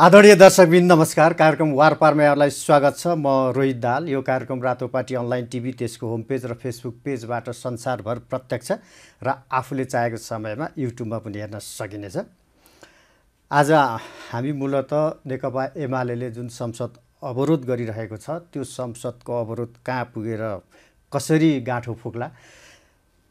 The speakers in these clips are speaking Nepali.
आदरणीय दर्शकबिन नमस्कार। कार्यक्रम वारपारमा यहाँलाई स्वागत छ। म रोहित दाल यो कार्यक्रम रातो पार्टी अनलाइन टिभी त्यसको होम पेज र फेसबुक पेजबाट संसारभर प्रत्यक्ष र आफूले चाहेको समयमा युट्युबमा पनि हेर्न सकिनेछ। आज हामी मूलत नेकपा एमाले जुन संसद अवरोध गरिरहेको छ त्यो संसदको अवरोध कहाँ पुगेर कसरी गाँठो फुक्ला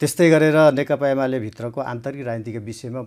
त्यस्तै गरेर नेकपा एमाले भित्रको आन्तरिक राजनीतिको विषयमा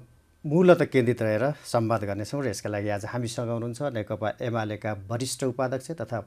मूलत केन्द्रित रहेर संवाद गर्नेछौँ र यसका लागि आज हामीसँग हुनुहुन्छ नेकपा एमालेका वरिष्ठ उपाध्यक्ष तथा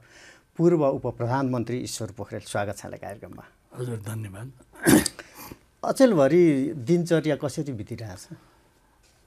पूर्व उप प्रधानमन्त्री ईश्वर पोखरेल। स्वागत छ कार्यक्रममा। हजुर धन्यवाद। अचेलभरि दिनचर्या कसरी बितिरहेछ?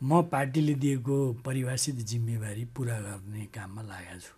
म पार्टीले दिएको परिभाषित जिम्मेवारी पुरा गर्ने काममा लागेको छु।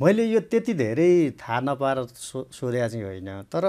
मैले यो त्यति धेरै थाहा नपाएर सो सोधेको चाहिँ होइन तर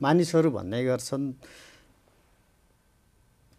मानिसहरू भन्ने गर्छन्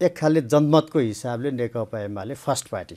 एक खाले जनमतको हिसाबले नेकपा एमाले फर्स्ट पार्टी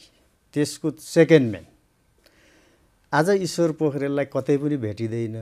त्यसको सेकेन्ड म्यान आज ईश्वर पोखरेललाई कतै पनि भेटिँदैन।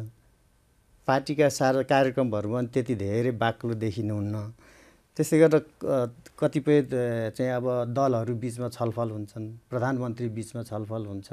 पार्टीका सारा कार्यक्रमहरूमा त्यति धेरै बाक्लो देखिनुहुन्न। त्यसै गरेर कतिपय चाहिँ अब दलहरू बिचमा छलफल हुन्छन् प्रधानमन्त्री बिचमा छलफल हुन्छ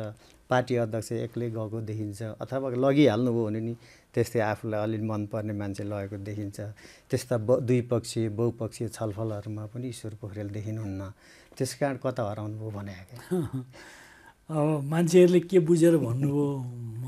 पार्टी अध्यक्ष एक्लै गएको देखिन्छ अथवा लगिहाल्नुभयो भने नि त्यस्तै आफूलाई अलिक मनपर्ने मान्छे लगेको देखिन्छ। त्यस्ता ब द्विपक्षीय बहुपक्षीय छलफलहरूमा पनि ईश्वर पोखरेल देखिनुहुन्न। त्यस कारण कता हराउनुभयो भने अब मान्छेहरूले के बुझेर भन्नुभयो म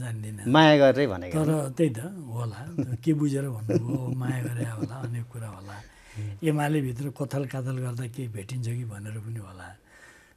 जान्दिनँ। माया गरेरै भनेको तर त्यही त होला। के बुझेर भन्नुभयो माया गरे होला अनेक कुरा होला। एमालेभित्र कथल काथल गर्दा केही भेटिन्छ कि भनेर पनि होला।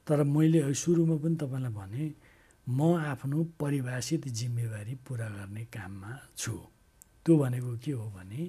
तर मैले सुरुमा पनि तपाईँलाई भने म आफ्नो परिभाषित जिम्मेवारी पुरा गर्ने काममा छु। त्यो भनेको के हो भने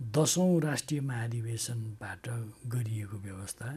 दसौँ राष्ट्रिय महाधिवेशनबाट गरिएको व्यवस्था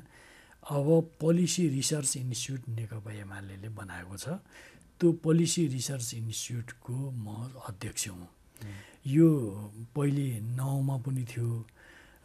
अब policy research institute Nekapa Emale बनाएको छ। त्यो पोलिसी रिसर्च इन्स्टिच्युटको म अध्यक्ष हुँ। यो पहिले नौमा पनि थियो।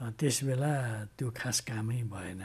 त्यस बेला त्यो खास कामै भएन।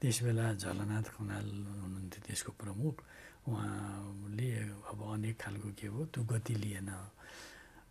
त्यस बेला झलनाथ खनाल हुनुहुन्थ्यो त्यसको प्रमुख। उहाँले अब अनेक खालको के हो त्यो गति लिएन।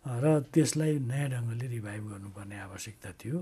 र त्यसलाई नयाँ ढङ्गले रिभाइभ गर्नुपर्ने आवश्यकता थियो।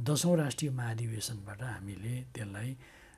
दसौँ राष्ट्रिय महाधिवेशनबाट हामीले त्यसलाई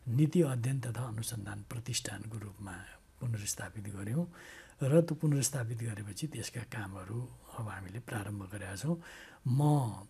नीति अध्ययन तथा अनुसन्धान प्रतिष्ठानको रूपमा पुनर्स्थापित गऱ्यौँ। र त्यो पुनर्स्थापित गरेपछि त्यसका कामहरू अब हामीले प्रारम्भ गरेका छौँ। म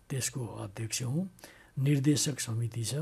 त्यसको अध्यक्ष हुँ। निर्देशक समिति छ।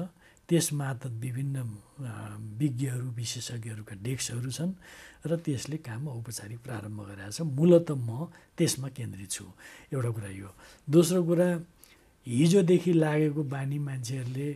त्यसमार्फत विभिन्न विज्ञहरू विशेषज्ञहरूका डेस्कहरू छन् र त्यसले काम औपचारिक प्रारम्भ गरेका छ। मूलत म त्यसमा केन्द्रित छु। एउटा कुरा यो। दोस्रो कुरा हिजोदेखि लागेको बानी मान्छेहरूले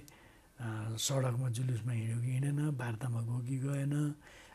सडकमा जुलुसमा हिँड्यो कि हिँडेन वार्तामा गयो कि गएन।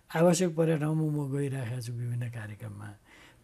आवश्यक परेको ठाउँमा म गइरहेको छु विभिन्न कार्यक्रममा।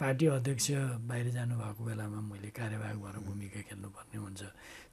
पार्टी अध्यक्ष बाहिर जानुभएको बेलामा मैले कार्यवाहक भएर भूमिका खेल्नुपर्ने हुन्छ।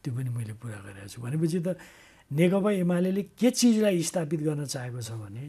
त्यो पनि मैले पुरा गरेको छु। भनेपछि त नेकपा एमाले के चिजलाई स्थापित गर्न चाहेको छ भने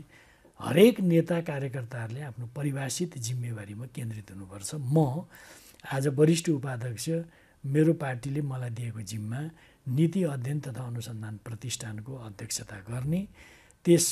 हरेक नेता कार्यकर्ताहरूले आफ्नो परिभाषित जिम्मेवारीमा केन्द्रित हुनुपर्छ। म आज वरिष्ठ उपाध्यक्ष मेरो पार्टीले मलाई दिएको जिम्मा नीति अध्ययन तथा अनुसन्धान प्रतिष्ठानको अध्यक्षता गर्ने त्यस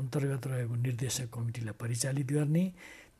अन्तर्गत रहेको निर्देशक कमिटीलाई परिचालित गर्ने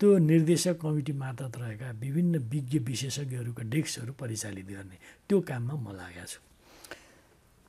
त्यो निर्देशक कमिटी मार्फत रहेका विभिन्न विज्ञ विशेषज्ञहरूका डेस्कहरू परिचालित गर्ने त्यो काममा म लागेको छु।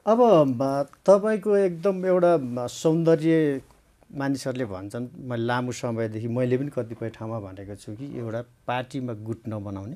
अब तपाईँको एकदम एउटा सौन्दर्य मानिसहरूले भन्छन् मैले लामो समयदेखि मैले पनि कतिपय ठाउँमा भनेको छु कि एउटा पार्टीमा गुट नबनाउने।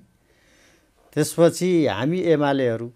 त्यसपछि हामी एमालेहरू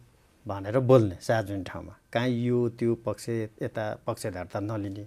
भनेर बोल्ने सार्वजनिक ठाउँमा। कहीँ यो त्यो पक्ष यता पक्षधरता नलिने।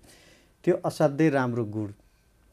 त्यो असाध्यै राम्रो गुण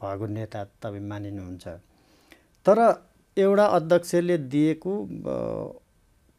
भएको नेता तपाईँ मानिनुहुन्छ। तर एउटा अध्यक्षले दिएको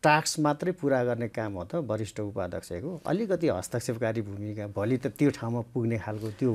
टास्क मात्रै पुरा गर्ने काम हो त वरिष्ठ उपाध्यक्षको अलिकति हस्तक्षेपकारी भूमिका भोलि त त्यो ठाउँमा पुग्ने खालको त्यो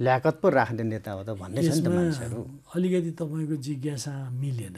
ल्याकत पो राख्ने नेता हो त भन्ने छ नि त मान्छेहरू। अलिकति तपाईँको जिज्ञासा मिलेन।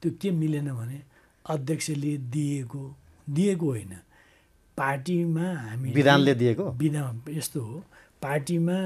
त्यो के मिलेन भने अध्यक्षले दिएको दिएको होइन। पार्टीमा हामी विधानले दिएको? विधान यस्तो हो। पार्टीमा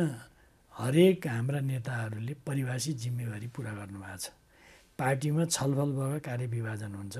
हरेक हाम्रा नेताहरूले परिभाषित जिम्मेवारी पुरा गर्नुभएको छ। पार्टीमा छलफल भएर कार्यविभाजन हुन्छ।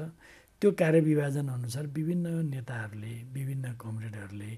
त्यो कार्यविभाजन अनुसार विभिन्न नेताहरूले विभिन्न कमरेडहरूले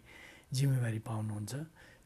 जिम्मेवारी पाउनुहुन्छ।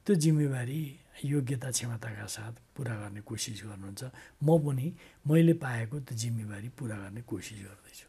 त्यो जिम्मेवारी योग्यता क्षमताका साथ पुरा गर्ने कोसिस गर्नुहुन्छ। म पनि मैले पाएको त्यो जिम्मेवारी पुरा गर्ने कोसिस गर्दैछु।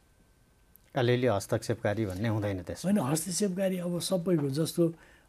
अलिअलि हस्तक्षेपकारी भन्ने हुँदैन त्यसो होइन हस्तक्षेपकारी अब सबैको जस्तो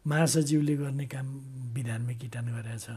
महासचिवले गर्ने काम विधानमै किटान गरेका छ।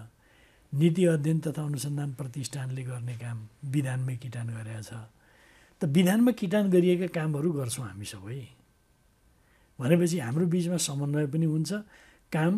नीति अध्ययन तथा अनुसन्धान प्रतिष्ठानले गर्ने काम विधानमै किटान गरेका छ। त विधानमा किटान गरिएका कामहरू गर्छौँ हामी सबै। भनेपछि हाम्रो बिचमा समन्वय पनि हुन्छ। काम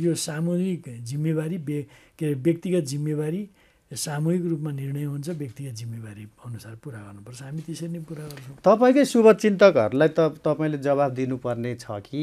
यो सामूहिक जिम्मेवारी बे के अरे व्यक्तिगत जिम्मेवारी सामूहिक रूपमा निर्णय हुन्छ व्यक्तिगत जिम्मेवारी अनुसार पुरा गर्नुपर्छ। हामी त्यसरी नै पुरा गर्छौँ। तपाईँकै शुभचिन्तकहरूलाई त तपाईँले जवाब दिनुपर्ने छ कि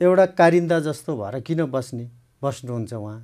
एउटा कारिन्दा जस्तो भएर किन बस्ने बस्नुहुन्छ उहाँ?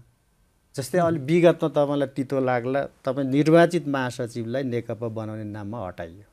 जस्तै अलि विगतमा तपाईँलाई तितो लाग्ला तपाईँ निर्वाचित महासचिवलाई नेकपा बनाउने नाममा हटाइयो।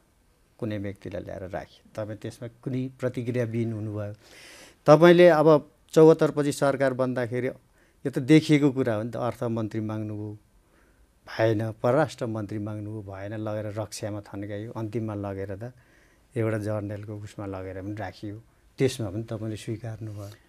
कुनै व्यक्तिलाई ल्याएर राख्यो। तपाईँ त्यसमा कुनै प्रतिक्रियाविहीन हुनुभयो। तपाईँले अब चौहत्तरपछि सरकार बन्दाखेरि यो त देखिएको कुरा हो नि त। अर्थमन्त्री माग्नुभयो भएन परराष्ट्र मन्त्री माग्नुभयो भएन लगेर रक्षामा थन्कायो अन्तिममा लगेर त एउटा जर्नलको उसमा लगेर पनि राखियो। त्यसमा पनि तपाईँले स्वीकार्नु भयो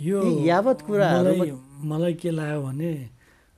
यो यावत कुराहरू मलाई के लाग्यो भने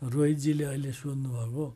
रोहितजीले अहिले सोध्नुभएको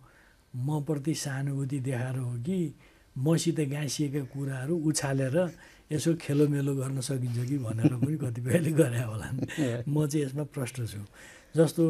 मप्रति सहानुभूति देखाएर हो कि मसित गाँसिएका कुराहरू उछालेर यसो खेलोमेलो गर्न सकिन्छ कि भनेर पनि कतिपयले गरे होला म चाहिँ यसमा प्रष्ट छु। जस्तो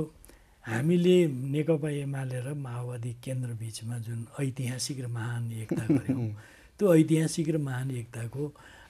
हामीले नेकपा एमाले र माओवादी केन्द्र बिचमा जुन ऐतिहासिक र महान एकता गऱ्यौँ त्यो ऐतिहासिक र महान एकताको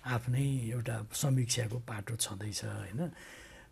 आफ्नै एउटा समीक्षाको पाटो छँदैछ होइन?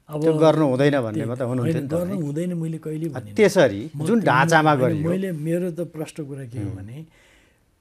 अब गर्नु हुँदैन भन्ने मात्रै हुनुहुन्थ्यो गर्नु हुँदैन मैले कहिले त्यसरी जुन ढाँचामा गरियो। मैले मेरो त प्रष्ट कुरा के हो भने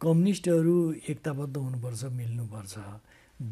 कम्युनिस्टहरू एकताबद्ध हुनुपर्छ मिल्नुपर्छ।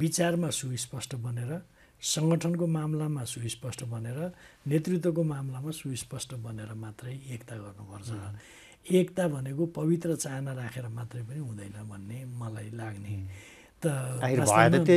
विचारमा सुस्पष्ट बनेर सङ्गठनको मामलामा सुस्पष्ट बनेर नेतृत्वको मामलामा सुस्पष्ट बनेर मात्रै एकता गर्नुपर्छ। एकता भनेको पवित्र चाहना राखेर मात्रै पनि हुँदैन भन्ने मलाई लाग्ने। त आखिर भयो त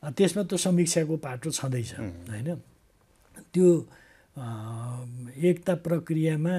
त्यसमा त समीक्षाको पाटो छँदैछ होइन? त्यो एकता प्रक्रियामा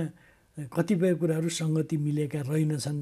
कतिपय कुराहरू सङ्गति मिलेका रहेनछन्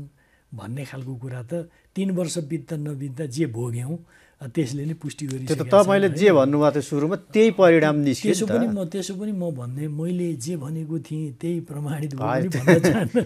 भन्ने खालको कुरा त तिन वर्ष बित्दा नबित्दा जे भोग्यौँ त्यसले नै पुष्टि गरिसकेको तपाईँले? जे भन्नुभएको थियो सुरुमा त्यही परिणाम निस्क्यो त्यसो पनि म त्यसो पनि म भन्ने मैले जे भनेको थिएँ त्यही प्रमाणित भयो भन्न चाहन्न।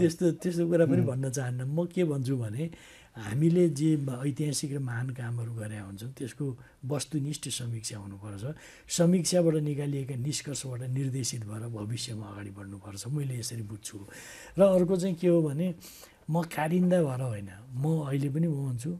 त्यस्तो त्यस्तो कुरा पनि भन्न चाहन्न। म के भन्छु भने हामीले जे ऐतिहासिक र महान कामहरू गरे हुन्छौँ त्यसको वस्तुनिष्ठ समीक्षा हुनुपर्छ। समीक्षाबाट निकालिएका निष्कर्षबाट निर्देशित भएर भविष्यमा अगाडि बढ्नुपर्छ। मैले यसरी बुझ्छु। र अर्को चाहिँ के हो भने म कारिन्दा भएर होइन म अहिले पनि म भन्छु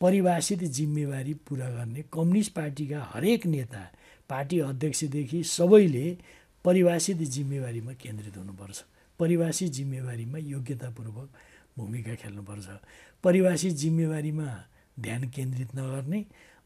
परिभाषित जिम्मेवारी पुरा गर्ने कम्युनिस्ट पार्टीका हरेक नेता पार्टी अध्यक्षदेखि सबैले परिभाषित जिम्मेवारीमा केन्द्रित हुनुपर्छ। परिभाषित जिम्मेवारीमा योग्यतापूर्वक भूमिका खेल्नुपर्छ। परिभाषित जिम्मेवारीमा ध्यान केन्द्रित नगर्ने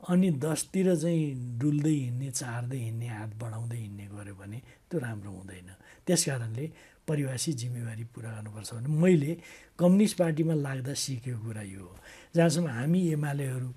अनि दसतिर चाहिँ डुल्दै हिँड्ने चार्दै हिँड्ने हात बढाउँदै हिँड्ने गऱ्यो भने त्यो राम्रो हुँदैन। त्यस कारणले परिभाषित जिम्मेवारी पुरा गर्नुपर्छ भने मैले कम्युनिस्ट पार्टीमा लाग्दा सिकेको कुरा यो हो। जहाँसम्म हामी एमालेहरू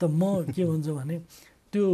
त म के भन्छु भने त्यो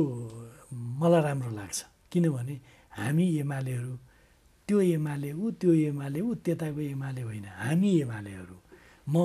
मलाई राम्रो लाग्छ। किनभने हामी एमालेहरू त्यो एमाले ऊ त्यो एमाले ऊ त्यताको एमाले होइन। हामी एमालेहरू। म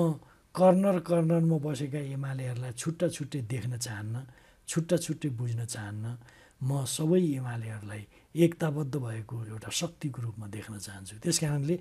कर्नर कर्नरमा बसेका एमालेहरूलाई छुट्टा छुट्टै देख्न चाहन्न छुट्टा छुट्टै बुझ्न चाहन्न म सबै एमालेहरूलाई एकताबद्ध भएको एउटा शक्तिको रूपमा देख्न चाहन्छु। त्यस कारणले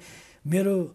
मेरो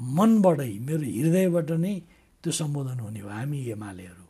मनबाटै मेरो हृदयबाट नै त्यो सम्बोधन हुने हो। हामी एमालेहरू।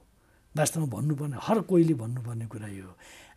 वास्तवमा भन्नुपर्ने हर कोहीले भन्नुपर्ने कुरा यो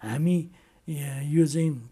हामी या- यो चाहिँ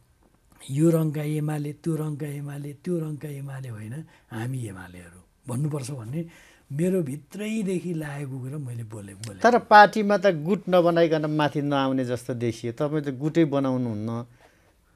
यो रङका एमाले त्यो रङका एमाले त्यो रङका एमाले होइन हामी एमालेहरू। भन्नुपर्छ भन्ने मेरो भित्रैदेखि लागेको कुरा मैले बोले बोले तर पार्टीमा त गुट नबनाइकन माथि नआउने जस्तो देखियो तपाईँ त गुटै बनाउनुहुन्न।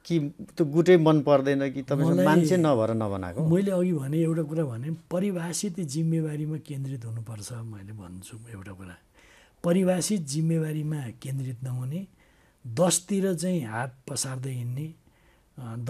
कि त्यो गुटै मन पर्दैन कि तपाईँ मान्छे नभएर नबनाएको? मैले अघि भने एउटा कुरा भने परिभाषित जिम्मेवारीमा केन्द्रित हुनुपर्छ मैले भन्छु एउटा कुरा। परिभाषित जिम्मेवारीमा केन्द्रित नहुने दसतिर चाहिँ हात पसार्दै हिँड्ने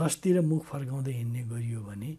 दसतिर मुख फर्काउँदै हिँड्ने गरियो भने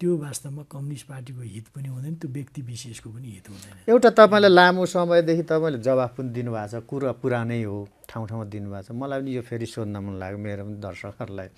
त्यो वास्तवमा कम्युनिस्ट पार्टीको हित पनि हुँदैन त्यो व्यक्ति विशेषको पनि हित हुँदैन। एउटा तपाईँले लामो समयदेखि तपाईँले जवाफ पनि दिनुभएको छ कुरा पुरानै हो ठाउँ ठाउँमा दिनुभएको छ। मलाई पनि यो फेरि सोध्न मन लाग्यो मेरो पनि दर्शकहरूलाई।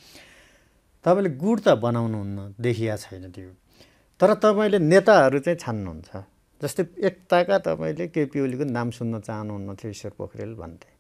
तपाईँले गुड त बनाउनुहुन्न देखिया छैन त्यो। तर तपाईँले नेताहरू चाहिँ छान्नुहुन्छ। जस्तै एकताका तपाईँले केपी ओलीको नाम सुन्न चाहनुहुन्न थियो ईश्वर पोखरेल भन्थे।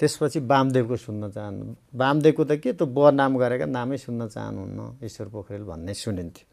त्यसपछि वामदेवको सुन्न चाहनु वामदेवको त के त्यो ब नाम गरेका नामै सुन्न चाहनुहुन्न ईश्वर पोखरेल भन्ने सुनिन्थ्यो।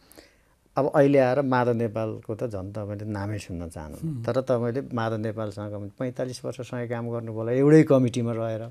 अब अहिले आएर माधव नेपालको त झन् तपाईँले नामै सुन्न चाहनुहुन्न तर तपाईँले माधव नेपालसँग पैँतालिस वर्षसँगै काम गर्नुभयो होला एउटै कमिटीमा रहेर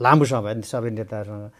लामो समय सबै नेताहरूसँग।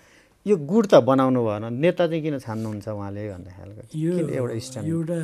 यो गुड त बनाउनु भएन नेता चाहिँ किन छान्नुहुन्छ उहाँले भन्ने खालको? एउटा स्ट्यान्ड एउटा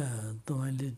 तपाईँले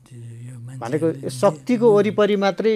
भनेको शक्तिको वरिपरि मात्रै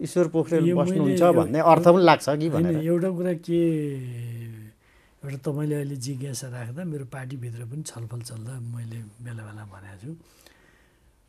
ईश्वर पोखरेल बस्नुहुन्छ भन्ने अर्थ पनि लाग्छ कि भनेर? एउटा कुरा के एउटा तपाईँले अहिले जिज्ञासा राख्दा मेरो पार्टीभित्र पनि छलफल चल्दा मैले बेला बेला भनेको छु।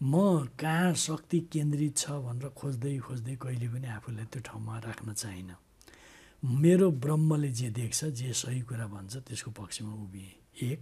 म कहाँ शक्ति केन्द्रित छ भनेर खोज्दै खोज्दै कहिले पनि आफूलाई त्यो ठाउँमा राख्न चाहिनँ मेरो ब्रह्मले जे देख्छ जे सही कुरा भन्छ त्यसको पक्षमा उभिएँ। एक।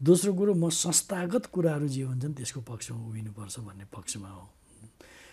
दोस्रो कुरो म संस्थागत कुराहरू जे हुन्छन् त्यसको पक्षमा उभिनुपर्छ भन्ने पक्षमा हो।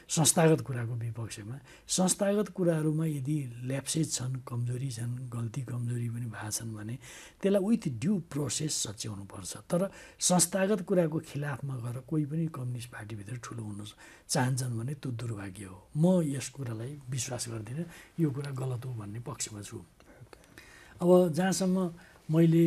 संस्थागत कुराको विपक्षमा संस्थागत कुराहरूमा यदि ल्याप्सेज छन् कमजोरी छन् गल्ती कमजोरी पनि भएको छन् भने त्यसलाई विथ ड्यु प्रोसेस सच्याउनुपर्छ तर संस्थागत कुराको खिलाफमा गएर कोही पनि कम्युनिस्ट पार्टीभित्र ठुलो हुन चाहन्छन् भने त्यो दुर्भाग्य हो। म यस कुरालाई विश्वास गर्दिनँ। यो कुरा गलत हो भन्ने पक्षमा छु। अब जहाँसम्म मैले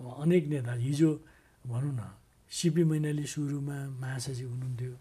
अनेक नेता हिजो भनौँ न सिपी मैनाली सुरुमा महासचिव हुनुहुन्थ्यो।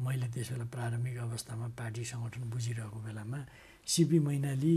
मैले त्यस बेला प्रारम्भिक अवस्थामा पार्टी सङ्गठन बुझिरहेको बेलामा सिपी मैनाली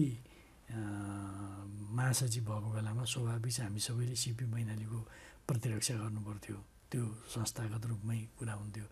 महासचिव भएको बेलामा स्वाभाविक छ हामी सबैले सिपी मैनालीको प्रतिरक्षा गर्नुपर्थ्यो। त्यो संस्थागत रूपमै कुरा हुन्थ्यो।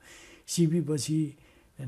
सिपी पछि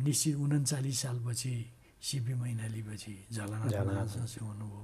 निश्चित उन्चालिस सालपछि सिपी मैनाली पछि झलनाथ झलनाथ। महासचिव हुनुभयो।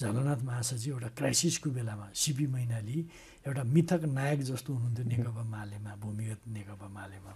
झलनाथ महासचिव एउटा क्राइसिसको बेलामा सिपी मैनाली एउटा मिथक नायक जस्तो हुनुहुन्थ्यो नेकपा मालेमा भूमिगत नेकपा मालेमा।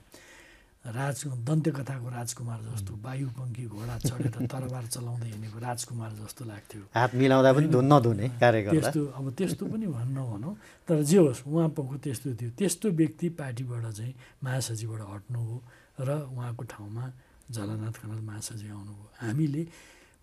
राज दन्त्यकथाको राजकुमार जस्तो वायुपङ्खी घोडा चढेर तरबार चलाउँदै हिँडेको राजकुमार जस्तो लाग्थ्यो। हात मिलाउँदा पनि धुन नधुने त्यस्तो अब त्यस्तो पनि भन्न भनौँ तर जे होस् उहाँ पक्को त्यस्तो थियो। त्यस्तो व्यक्ति पार्टीबाट चाहिँ महासचिवबाट हट्नु हो र उहाँको ठाउँमा झलनाथ खनाल महासचिव आउनुभयो हामीले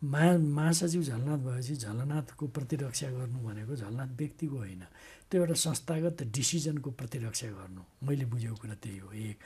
महा महासचिव झलनाथ भएपछि झलनाथको प्रतिरक्षा गर्नु भनेको झलनाथ व्यक्तिको होइन। त्यो एउटा संस्थागत डिसिजनको प्रतिरक्षा गर्नु। मैले बुझेको कुरा त्यही हो। एक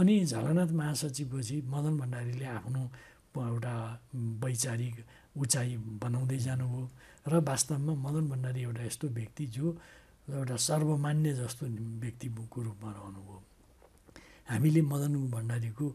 अनि झलनाथ महासचिवपछि मदन भण्डारीले आफ्नो एउटा वैचारिक उचाइ बनाउँदै जानुभयो र वास्तवमा मदन भण्डारी एउटा यस्तो व्यक्ति जो एउटा सर्वमान्य जस्तो व्यक्तिको रूपमा रहनुभयो। हामीले मदन भण्डारीको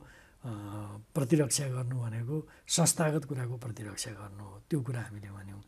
प्रतिरक्षा गर्नु भनेको संस्थागत कुराको प्रतिरक्षा गर्नु हो त्यो कुरा हामीले भन्यौँ।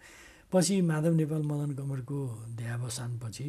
पछि माधव नेपाल मदन कमरको देहावसानपछि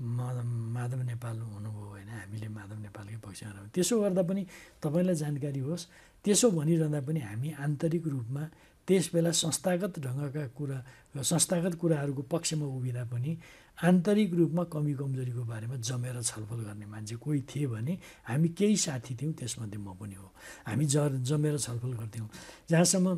मदन माधव नेपाल हुनुभयो होइन हामीले माधव नेपालकै पक्षमा रहौँ त्यसो गर्दा पनि तपाईँलाई जानकारी होस् त्यसो भनिरहँदा पनि हामी आन्तरिक रूपमा त्यस बेला संस्थागत ढङ्गका कुरा संस्थागत कुराहरूको पक्षमा उभिँदा पनि आन्तरिक रूपमा कमी कमजोरीको बारेमा जमेर छलफल गर्ने मान्छे कोही थिए भने हामी केही साथी थियौँ त्यसमध्ये म पनि हो। हामी ज जमेर छलफल गर्थ्यौँ। जहाँसम्म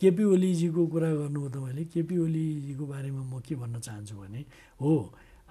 केपी ओलीजीको कुरा गर्नुभयो तपाईँले केपी ओलीजीको बारेमा म के भन्न चाहन्छु भने हो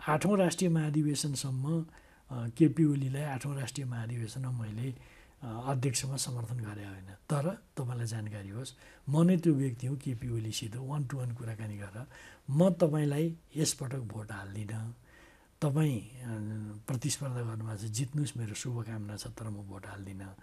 आठौँ राष्ट्रिय महाधिवेशनसम्म केपी ओलीलाई आठौँ राष्ट्रिय महाधिवेशनमा मैले अध्यक्षमा समर्थन गरे होइन। तर तपाईँलाई जानकारी होस् म नै त्यो व्यक्ति हुँ केपी ओलीसित वान टु वान कुराकानी गरेर म तपाईँलाई यसपटक भोट हाल्दिनँ। तपाईँ प्रतिस्पर्धा गर्नुभएको छ जित्नुहोस् मेरो शुभकामना छ तर म भोट हाल्दिनँ।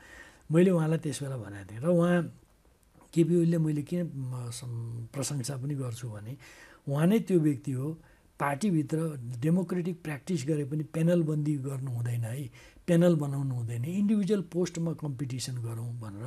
मैले उहाँलाई त्यस बेला भनेको थिएँ। र उहाँ केपी ओलीले मैले सम- प्रशंसा पनि गर्छु भने उहाँ नै त्यो व्यक्ति हो पार्टीभित्र डेमोक्रेटिक प्र्याक्टिस गरे पनि पेनलबन्दी गर्नु हुँदैन है। पेनल बनाउनु हुँदैन। इन्डिभिजुअल पोस्टमा कम्पिटिसन गरौँ भनेर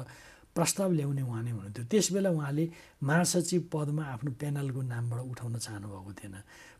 प्रस्ताव ल्याउने उहाँ नै हुनुहुन्थ्यो। त्यस बेला उहाँले महासचिव पदमा आफ्नो पेनलको नामबाट उठाउन चाहनुभएको थिएन।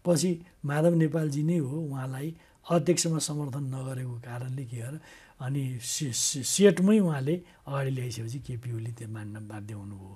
पछि माधव नेपालजी नै हो उहाँलाई अध्यक्षमा समर्थन नगरेको कारणले के गरेर अनि सेटमै उहाँले अगाडि ल्याइसकेपछि केपी ओली त्यो मान्न बाध्य हुनुभयो।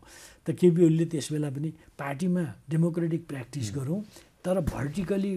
त केपी ओलीले त्यस बेला पनि पार्टीमा डेमोक्रेटिक प्र्याक्टिस गरौँ तर भर्टिकली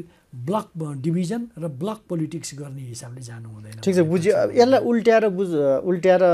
ब्लक डिभिजन र ब्लक पोलिटिक्स गर्ने हिसाबले जानु हुँदैन ठिक छ बुझ्यो। यसलाई उल्ट्याएर बुझ उल्ट्याएर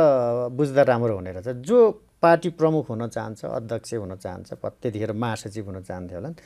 बुझ्दा राम्रो हुने रहेछ जो पार्टी प्रमुख हुन चाहन्छ अध्यक्ष हुन चाहन्छ त्यतिखेर महासचिव हुन चाहन्थ्यो होला नि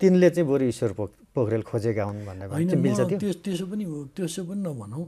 तिनले चाहिँ बरु ईश्वर पोख पोखरेल खोजेका हुन् चाहिँ मिल्छ त्यो। त्यस पनि हो त्यसो पनि नभनौँ।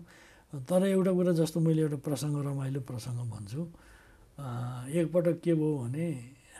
तर एउटा कुरा जस्तो मैले एउटा प्रसङ्ग रमाइलो प्रसङ्ग भन्छु। एकपटक के भयो भने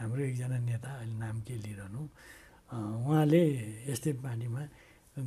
हाम्रो एकजना नेता अहिले नाम के लिइरहनु उहाँले यस्तै पार्टीमा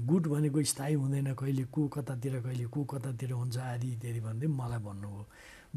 गुट भनेको स्थायी हुँदैन कहिले को कतातिर कहिले को कतातिर हुन्छ आदि इत्यादि भन्दै मलाई भन्नुभयो।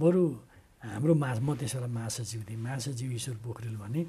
बरु हाम्रो मा म त्यस बेला महासचिव थिएँ महासचिव ईश्वर पोखरेल भने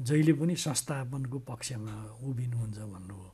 जहिले पनि संस्थापनको पक्षमा उभिनुहुन्छ भन्नुभयो।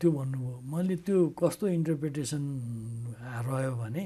त्यो भन्नुभयो। मैले त्यो कस्तो इन्टरप्रिटेसन रह्यो भने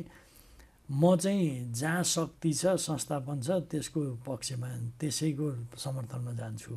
म चाहिँ जहाँ शक्ति छ संस्थापन छ त्यसको पक्षमा त्यसैको समर्थनमा जान्छु।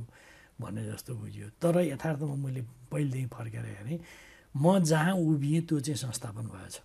भन्ने जस्तो बुझ्यो। तर यथार्थमा मैले पहिलेदेखि फर्केर हेरेँ म जहाँ उभिएँ त्यो चाहिँ संस्थापन भएछ।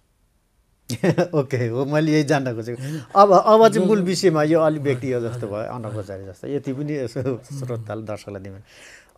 ओके हो मैले यही जान्न खोजेको। अब अब चाहिँ मूल विषयमा यो अलिक व्यक्तिगत जस्तो भयो अनौपचारिक जस्तो। यति पनि यसो श्रोताले दर्शकलाई दिनु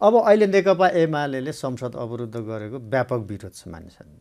अब अहिले नेकपा एमाले संसद अवरुद्ध गरेको व्यापक विरोध छ मानिसहरू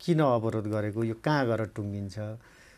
किन अवरोध गरेको? यो कहाँ गएर टुङ्गिन्छ?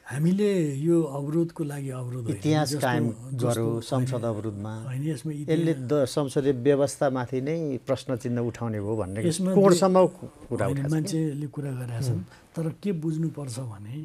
हामीले यो अवरोधको लागि अवरोध। इतिहास कायम जस्तो गरो होइन- संसद अवरोधमा। होइन यसमा यसले द संसदीय व्यवस्थामाथि नै प्रश्न चिन्ह उठाउने भयो भन्ने यसमा कुरा मान्छेले कुरा गरेका छन् तर के बुझ्नुपर्छ भने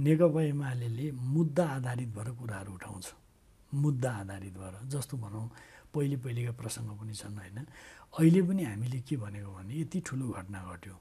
नेकपा एमाले मुद्दा आधारित भएर कुराहरू उठाउँछ। मुद्दा आधारित भएर जस्तो भनौँ पहिले पहिलेका प्रसङ्ग पनि छन् होइन। अहिले पनि हामीले के भनेको भने यति ठुलो घटना घट्यो।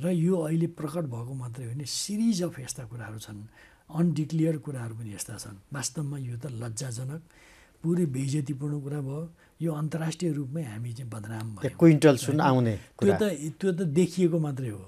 र यो अहिले प्रकट भएको मात्रै होइन सिरिज अफ यस्ता कुराहरू छन्। अनडिक्लियर कुराहरू पनि यस्ता छन्। वास्तवमा यो त लज्जाजनक। पुरै बेइज्जतीपूर्ण कुरा भयो। यो अन्तर्राष्ट्रिय रूपमै हामी चाहिँ बदनाम भयो। क्विन्टल सुन आउने त्यो त त्यो त देखिएको मात्रै हो।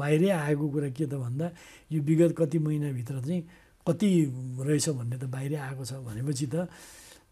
बाहिरै आएको कुरा के त भन्दा यो विगत कति महिनाभित्र चाहिँ कति रहेछ भन्ने त बाहिरै आएको छ भनेपछि त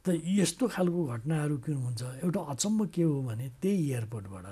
त यस्तो खालको घटनाहरू किन हुन्छ एउटा अचम्म के हो भने त्यही एयरपोर्टबाट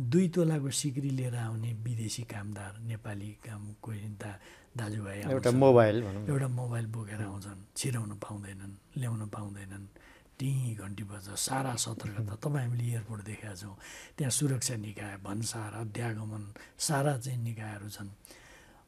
दुई तोलाको सिक्री लिएर आउने विदेशी कामदार नेपाली काम कोही दा दाजुभाइ एउटा। मोबाइल। एउटा मोबाइल बोकेर आउँछन् छिराउन पाउँदैनन् ल्याउन पाउँदैनन् टिँ घन्टी बज्छ सारा सतर्कता तपाईँ हामीले एयरपोर्ट देखेका छौँ त्यहाँ सुरक्षा निकाय भन्सार अध्यागमन सारा चाहिँ निकायहरू छन्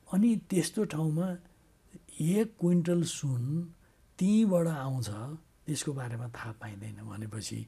अनि त्यस्तो ठाउँमा एक क्विन्टल सुन त्यहीँबाट आउँछ त्यसको बारेमा थाहा पाइँदैन भनेपछि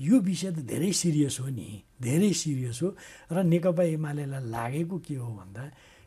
यो विषय त धेरै सिरियस हो नि। धेरै सिरियस हो। र नेकपा एमालेलाई लागेको के हो भन्दा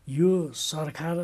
यो सरकार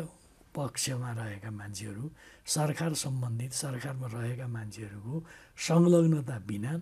पक्षमा रहेका मान्छेहरू सरकार सम्बन्धित सरकारमा रहेका मान्छेहरूको संलग्नता बिना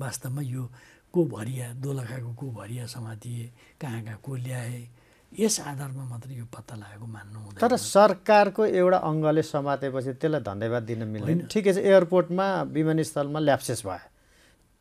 वास्तवमा यो को भरिया दोलखाको को भरिया समातिए कहाँ कहाँ को ल्याए यस आधारमा मात्र यो पत्ता लागेको मान्नु हुँदैन। तर सरकारको एउटा अङ्गले समातेपछि त्यसलाई धन्यवाद दिन मिल्दैन। ठिकै छ एयरपोर्टमा विमानस्थलमा ल्याप्सेस भयो।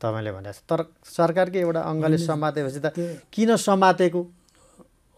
तपाईँले भने। तर सरकारकै एउटा अङ्गले समातेपछि त किन समातेको?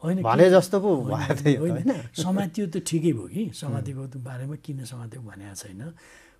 होइन भने जस्तो पो यो, होइन। समातियो त ठिकै भयो कि? समातेको बारेमा किन समातेको भनेको छैन।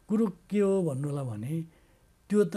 कुरो के हो भन्नुलाई भने त्यो त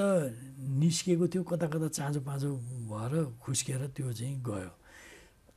निस्किएको थियो कता कता चाँजो पाँजो भएर खुस्किएर त्यो चाहिँ गयो।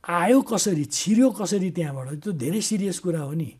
आयो कसरी छिर्यो कसरी त्यहाँबाट? त्यो धेरै सिरियस कुरा हो नि।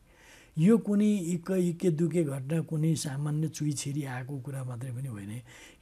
यो कुनै इक्क इक्के दुके घटना कुनै सामान्य चुई छिरी आएको कुरा मात्रै पनि होइन।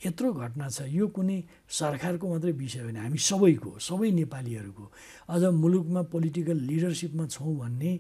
यत्रो घटना छ। यो कुनै सरकारको मात्रै विषय होइन। हामी सबैको सबै नेपालीहरूको। अझ मुलुकमा पोलिटिकल लिडरसिपमा छौँ भन्ने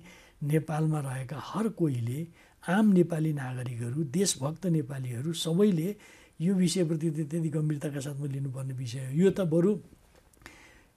नेपालमा रहेका हर कोहीले आम नेपाली नागरिकहरू देशभक्त नेपालीहरू सबैले यो विषयप्रति त्यति गम्भीरताका साथमा लिनुपर्ने विषय हो। यो त बरु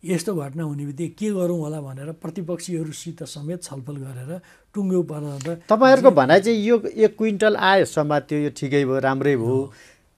यस्तो घटना हुने बित्तिकै के गरौँ होला भनेर प्रतिपक्षीहरूसित समेत छलफल गरेर टुङ्ग्यो पर्दा त तपाईँहरूको भनाइ चाहिँ यो एक क्विन्टल आयो समात्यो यो ठिकै भयो राम्रै भयो।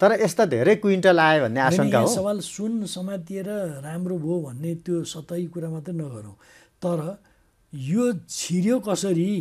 तर यस्ता धेरै क्विन्टल आयो भन्ने आशंका हो। सवाल सुन समातिएर राम्रो भयो भन्ने त्यो सतही कुरा मात्रै नगरौँ। तर यो छिर्यो कसरी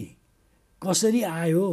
कसरी आयो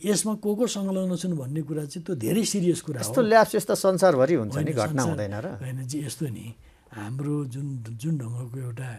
यसमा को को संलग्न छन् भन्ने कुरा चाहिँ त्यो धेरै सिरियस कुरा हो। यस्तो ल्याप्स यस्तो संसारभरि हुन्छ नि घटना हुँदैन र। होइन यस्तो नि। हाम्रो जुन जुन ढङ्गको एउटा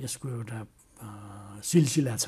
यसको एउटा सिलसिला छ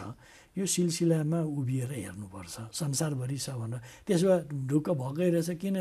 यो सिलसिलामा उभिएर हेर्नुपर्छ। संसारभरि छ भनेर। त्यसो भए ढुक्क भएकै रहेछ किन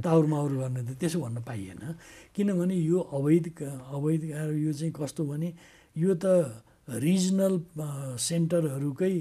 ताउर माउर गर्ने त? त्यसो भन्न पाइएन। किनभने यो अवैध अवैध यो चाहिँ कस्तो भने यो त रिजनल सेन्टरहरूकै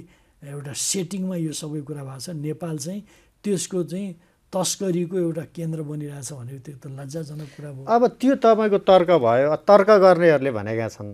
एउटा सेटिङमा यो सबै कुरा भएको छ। नेपाल चाहिँ त्यसको चाहिँ तस्करीको एउटा केन्द्र बनिरहेछ भने त्यो त लज्जाजनक कुरा भयो। अब त्यो तपाईँको तर्क भयो तर्क गर्नेहरूले भनेका छन्।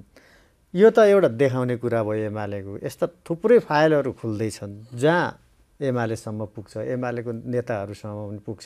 यो त एउटा देखाउने कुरा भयो एमालेको। यस्ता थुप्रै फाइलहरू खुल्दैछन् जहाँ एमालेसम्म पुग्छ एमालेको नेताहरूसम्म पनि पुग्छ।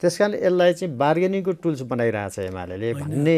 त्यस कारण यसलाई चाहिँ बार्गेनिङको टुल्स बनाइरहेछ एमाले। भन्ने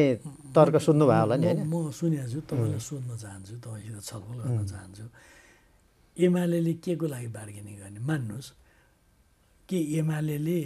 तर्क सुन्नुभयो होला नि होइन? म म सुनेको छु तपाईँलाई सोध्न चाहन्छु तपाईँसित छलफल गर्न चाहन्छु। एमाले के को लागि बार्गेनिङ गर्ने? मान्नुहोस्। के एमाले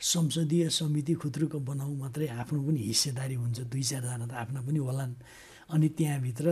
संसदीय समिति खुत्रुक बनाऊ मात्रै आफ्नो पनि हिस्सेदारी हुन्छ दुई चारजना त आफ्ना पनि होलान्। अनि त्यहाँभित्र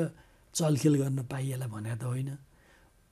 चलखेल गर्न पाइएला भने त होइन।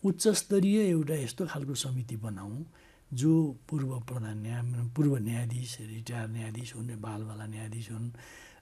उच्च स्तरीय एउटा यस्तो खालको समिति बनाऊ जो पूर्व प्रधान न्याय पूर्व न्यायाधीश रिटायर न्यायाधीश हुन् बालवाला न्यायाधीश हुन्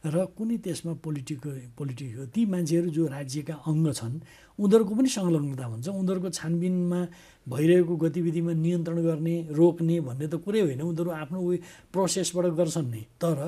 र कुनै त्यसमा पोलिटिक पोलिटिक ती मान्छेहरू जो राज्यका अङ्ग छन् उनीहरूको पनि संलग्नता हुन्छ। उनीहरूको छानबिनमा भइरहेको गतिविधिमा नियन्त्रण गर्ने रोक्ने भन्ने त कुरै होइन। उनीहरू आफ्नो उयो प्रोसेसबाट गर्छन् नै। तर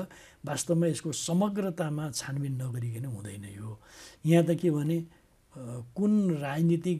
वास्तवमा यसको समग्रतामा छानबिन नगरिकन हुँदैन यो। यहाँ त के भने कुन राजनीतिक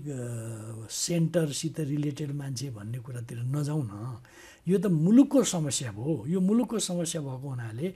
सेन्टरसित रिलेटेड मान्छे भन्ने कुरातिर नजाउँ न यो त मुलुकको समस्या भयो। यो मुलुकको समस्या भएको हुनाले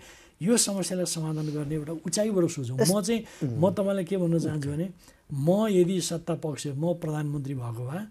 यो समस्यालाई समाधान गर्ने एउटा उचाइबाट सोचौँ म चाहिँ म तपाईँलाई के भन्न चाहन्छु भने म यदि सत्ता पक्ष म प्रधानमन्त्री भएको भए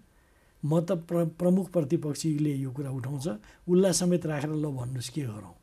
म त प्र प्रमुख प्रतिपक्षीले यो कुरा उठाउँछ उसलाई समेत राखेर ल भन्नुहोस् के गरौँ।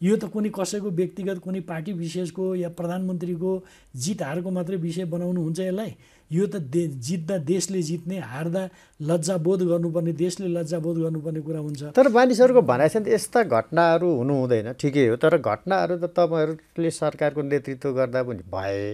यो त कुनै कसैको व्यक्तिगत कुनै पार्टी विशेषको या प्रधानमन्त्रीको जित हारको मात्रै विषय बनाउनु हुन्छ यसलाई। यो त दे जित्दा देशले जित्ने हार्दा लज्जाबोध गर्नुपर्ने देशले लज्जाबोध गर्नुपर्ने कुरा हुन्छ। तर मानिसहरूको भनाइ छ नि यस्ता घटनाहरू हुनु हुँदैन ठिकै हो। तर घटनाहरू त तपाईँहरूले सरकारको नेतृत्व गर्दा पनि भए।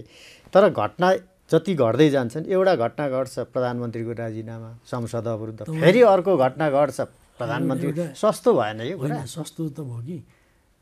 तर घटना जति घट्दै जान्छन् एउटा घटना घट्छ प्रधानमन्त्रीको राजीनामा संसद अवरुद्ध। फेरि अर्को घटना घट्छ प्रधानमन्त्री। सस्तो भएन यो होइन सस्तो त भयो कि।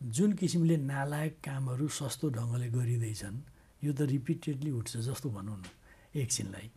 जुन किसिमले नालायक कामहरू सस्तो ढङ्गले गरिँदैछन् यो त रिपिटेडली उठ्छ जस्तो भनौँ न। एकछिनलाई।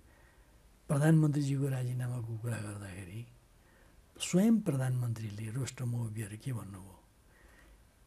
प्रधानमन्त्रीजीको राजीनामाको कुरा गर्दाखेरि स्वयं प्रधानमन्त्रीले रोस्टरमा उभिएर के भन्नुभयो?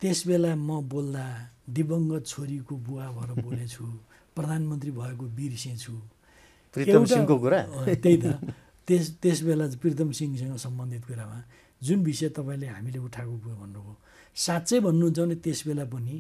त्यस बेला म बोल्दा दिवङ्गत छोरीको बुवा भएर बोलेछु प्रधानमन्त्री भएको बिर्सेछु प्रितम सिंहको कुरा? त्यही त। त्यस त्यस बेला प्रितम सिंहसँग सम्बन्धित कुरामा जुन विषय तपाईँले हामीले उठाएको कुरो भन्नुभयो साँच्चै भन्नुहुन्छ भने त्यस बेला पनि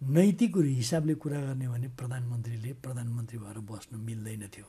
नैतिक हिसाबले कुरा गर्ने भने प्रधानमन्त्रीले प्रधानमन्त्री भएर बस्नु मिल्दैन थियो।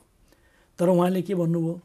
तर उहाँले के भन्नुभयो?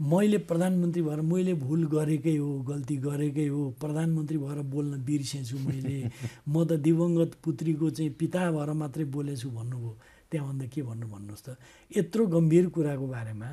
मैले प्रधानमन्त्री भएर मैले भुल गरेकै हो गल्ती गरेकै हो प्रधानमन्त्री भएर बोल्न बिर्सेछु मैले। म त दिवङ्गत पुत्रीको चाहिँ पिता भएर मात्रै बोलेछु भन्नुभयो। त्यहाँभन्दा के भन्नु भन्नुहोस् त? यत्रो गम्भीर कुराको बारेमा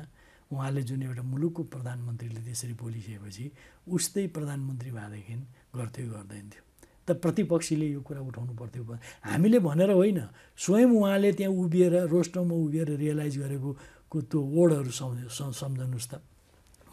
उहाँले जुन एउटा मुलुकको प्रधानमन्त्रीले त्यसरी बोलिसकेपछि उस्तै प्रधानमन्त्री भएदेखि गर्थ्यो गर्दैन थियो। त प्रतिपक्षीले यो कुरा उठाउनु पर्थ्यो हामीले भनेर होइन स्वयं उहाँले त्यहाँ उभिएर रोस्टरमा उभिएर रियलाइज गरेको त्यो वर्डहरू सम्झ सम्झनुहोस् त।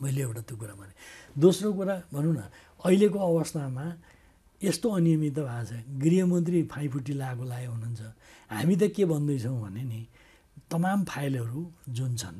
मैले एउटा त्यो कुरा भने। दोस्रो कुरा भनौँ न अहिलेको अवस्थामा यस्तो अनियमित भएको छ। गृहमन्त्री फाइफुटी लागु लाग्यो हुनुहुन्छ। हामी त के भन्दैछौँ भने नि तमाम फाइलहरू जुन छन्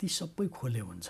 ती सबै खोले हुन्छ।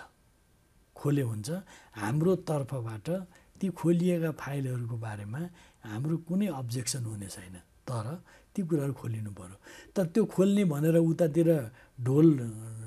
खोले हुन्छ। हाम्रो तर्फबाट ती खोलिएका फाइलहरूको बारेमा हाम्रो कुनै अब्जेक्सन हुने छैन। तर ती कुराहरू खोलिनु पऱ्यो तर त्यो खोल्ने भनेर उतातिर ढोल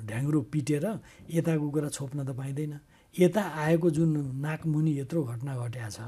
ढ्याङ्ग्रो पिटेर यताको कुरा छोप्न त पाइँदैन। यता आएको जुन नाकमुनि यत्रो घटना घटिया छ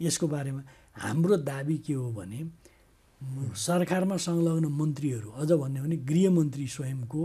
यसको बारेमा हाम्रो दाबी के हो भने सरकारमा संलग्न मन्त्रीहरू अझ भन्यो भने गृहमन्त्री स्वयंको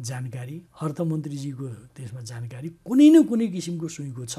जानकारी अर्थमन्त्रीजीको त्यसमा जानकारी कुनै न कुनै किसिमको सुइँको छ।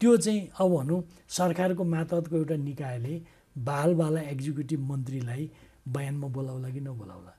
त्यो चाहिँ अब भनौँ सरकारको मातहतको एउटा निकायले बालबाला एक्जिक्युटिभ मन्त्रीलाई बयानमा बोलाउला कि नबोलाउला?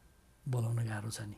बोलाउन गाह्रो छ नि।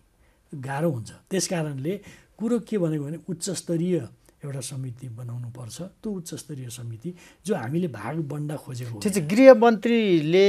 गाह्रो हुन्छ। त्यस कारणले कुरो के भनेको भने उच्च स्तरीय एउटा समिति बनाउनु पर्छ। त्यो उच्च स्तरीय समिति जो हामीले भाग बन्डा खोजेको ठिक छ। गृहमन्त्रीले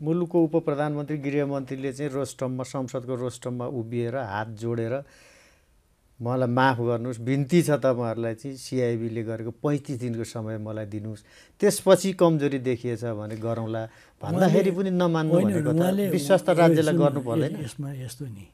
मुलुकको उप प्रधानमन्त्री गृहमन्त्रीले चाहिँ रोस्टममा संसदको रोस्टममा उभिएर हात जोडेर मलाई माफ गर्नुहोस् बिन्ती छ तपाईँहरूलाई चाहिँ सिआइबीले गरेको पैँतिस दिनको समय मलाई दिनुहोस्। त्यसपछि कमजोरी देखिएछ भने गरौँला। भन्दाखेरि पनि नमान्नु भनेको त विश्वस्त राज्यलाई गर्नु पर्दैन। यसमा यस्तो नि।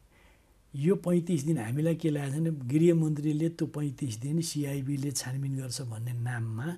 यो पैँतिस दिन हामीलाई के लागेको छ भने गृहमन्त्रीले त्यो पैँतिस दिन सिआइबीले छानबिन गर्छ भन्ने नाममा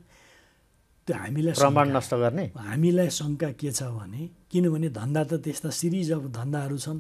त्यो हामीलाई प्रमाण नष्ट गर्ने? हामीलाई शङ्का के छ भने किनभने धन्दा त त्यस्ता सिरिज अफ धन्दाहरू छन्।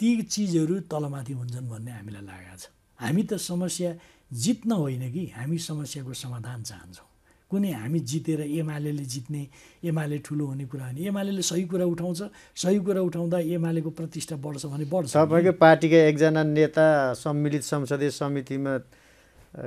ती चिजहरू तलमाथि हुन्छन् भन्ने हामीलाई लागेको छ। हामी त समस्या जित्न होइन कि हामी समस्याको समाधान चाहन्छौँ। कुनै हामी जितेर एमाले जित्ने एमाले ठुलो हुने कुरा होइन। एमाले सही कुरा उठाउँछ सही कुरा उठाउँदा एमालेको प्रतिष्ठा बढ्छ भने बढ्छ। तपाईँकै पार्टीका एकजना नेता सम्मिलित संसदीय समितिमा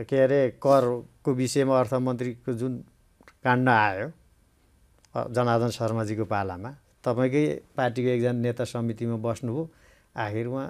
के अरे करको विषयमा अर्थमन्त्रीको जुन काण्ड आयो जनार्दन शर्माजीको पालामा तपाईँकै पार्टीको एकजना नेता समितिमा बस्नुभयो। आखिर उहाँ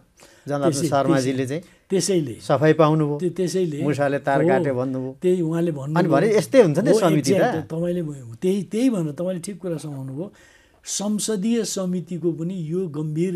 जनार्दन शर्माजीले चाहिँ त्यसैले। सफाइ पाउनुभयो। त्यसैले। मुसाले तार काट्यो भन्नुभयो। त्यही उहाँले भन्नु अनि भने यस्तै हुन्छ नि समिति तपाईँले त्यही त्यही भनेर तपाईँले ठिक कुरा समाउनु भयो संसदीय समितिको पनि यो गम्भीर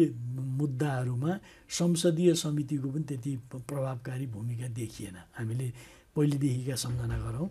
मुद्दाहरूमा संसदीय समितिको पनि त्यति प्रभावकारी भूमिका देखिएन। हामीले पहिलेदेखिका सम्झना गरौँ।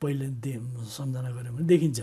पहिले दे सम्झना गऱ्यौँ भने देखिन्छ।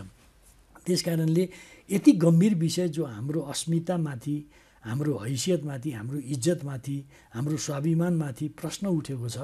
त्यस कारणले यति गम्भीर विषय जो हाम्रो अस्मितामाथि हाम्रो हैसियतमाथि हाम्रो इज्जतमाथि हाम्रो स्वाभिमानमाथि प्रश्न उठेको छ।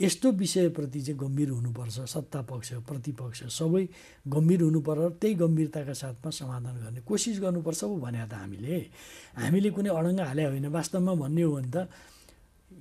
यस्तो विषयप्रति चाहिँ गम्भीर हुनुपर्छ सत्ता पक्ष प्रतिपक्ष सबै गम्भीर हुनुपर्छ त्यही गम्भीरताका साथमा समाधान गर्ने कोसिस गर्नुपर्छ पो भने त हामीले। हामीले कुनै अडङ्ग हाले होइन वास्तवमा भन्ने हो भने त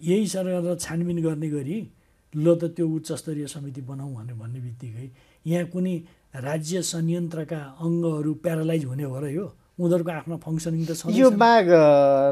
यही सरकारलाई छानबिन गर्ने गरी ल त त्यो उच्च स्तरीय समिति बनाऊ भनेर भन्ने बित्तिकै यहाँ कुनै राज्य संयन्त्रका अङ्गहरू प्यारालाइज हुने हो र यो। उनीहरूको आफ्नो फङ्सनिङ त छ यो माग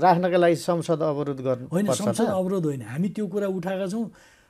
राख्नका लागि संसद अवरोध गर्नु होइन संसद? अवरोध होइन। हामी त्यो कुरा उठाएका छौँ।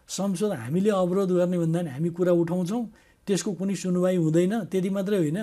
संसद हामीले अवरोध गर्ने भन्दा नि हामी कुरा उठाउँछौँ। त्यसको कुनै सुनवाई हुँदैन। त्यति मात्रै होइन।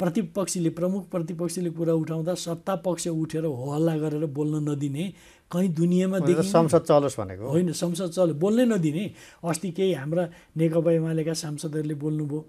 प्रतिपक्षीले प्रमुख प्रतिपक्षीले कुरा उठाउँदा सत्ता पक्ष उठेर हो हल्ला गरेर बोल्न नदिने कहीँ दुनियाँमा देखि संसद चलोस् भनेको होइन संसद चल बोल्नै नदिने। अस्ति केही हाम्रा नेकपा एमालेका सांसदहरूले बोल्नुभयो।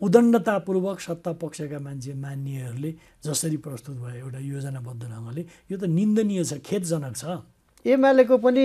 उदण्डतापूर्वक सत्ता पक्षका मान्छे मान्नेहरूले जसरी प्रस्तुत भयो एउटा योजनाबद्ध ढङ्गले यो त निन्दनीय छ खेदजनक छ। एमालेको पनि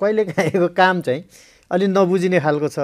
कहिलेकाहीँको काम चाहिँ अलि नबुझिने खालको छ।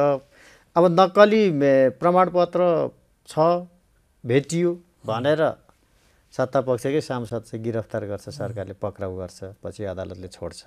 अब नक्कली प्रमाणपत्र छ भेटियो भनेर सत्ता पक्षकै सांसद चाहिँ गिरफ्तार गर्छ सरकारले पक्राउ गर्छ पछि अदालतले छोड्छ।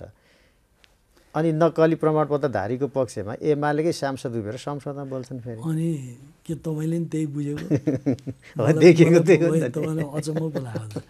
अनि नक्कली प्रमाणपत्रधारीको पक्षमा एमालेकै सांसद उभिएर संसदमा बोल्छन् फेरि अनि के तपाईँले नि त्यही बुझेको देखेको। तपाईँलाई अचम्म पो लाग्यो त।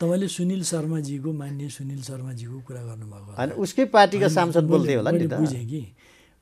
तपाईँले सुनिल शर्माजीको मान्य सुनिल शर्माजीको कुरा गर्नुभएको होला। अनि उसकै पार्टीका होइन, सांसद बोल्थे होला नि बुझेँ कि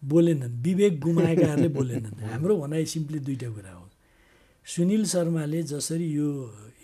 बोलेनन् विवेक गुमाएकाहरूले बोलेनन् हाम्रो भनाइ सिम्पली दुइटा कुरा हो सुनिल शर्माले जसरी यो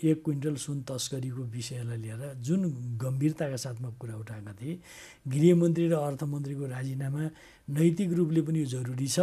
एक क्विन्टल सुन तस्करीको विषयलाई लिएर जुन गम्भीरताका साथमा कुरा उठाएका थिए गृहमन्त्री र अर्थमन्त्रीको राजीनामा नैतिक रूपले पनि यो जरुरी छ।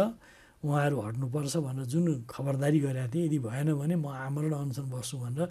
उहाँहरू हट्नुपर्छ भनेर जुन खबरदारी गरेका थिए यदि भएन भने म आमरण अनसन बस्छु भनेर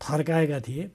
थर्काएका थिए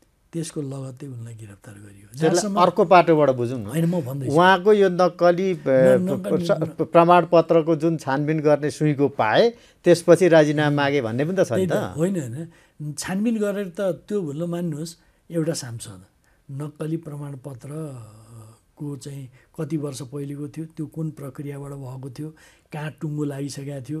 त्यसको लगत्तै उनलाई गिरफ्तार गरियो। अर्को पाटोबाट बुझौँ होइन म भन्दैछु। उहाँको यो नक्कली प्रमाणपत्रको जुन छानबिन गर्ने सुइँको पाए त्यसपछि राजीनामा मागे भन्ने पनि त छ होइन होइन। छानबिन गरेर त त्यो ल मान्नुहोस् एउटा सांसद नक्कली प्रमाणपत्रको चाहिँ कति वर्ष पहिलेको थियो त्यो कुन प्रक्रियाबाट भएको थियो कहाँ टुङ्गो लागिसकेको थियो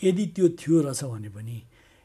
यदि त्यो थियो रहेछ भने पनि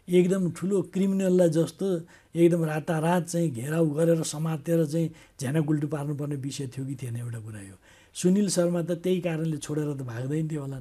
एकदम ठुलो क्रिमिनललाई जस्तो एकदम रातारात चाहिँ घेराउ गरेर समातेर चाहिँ झ्याना गुल्टु पार्नुपर्ने विषय थियो कि थिएन एउटा कुरा यो। सुनिल शर्मा त त्यही कारणले छोडेर त भाग्दैन थियो होला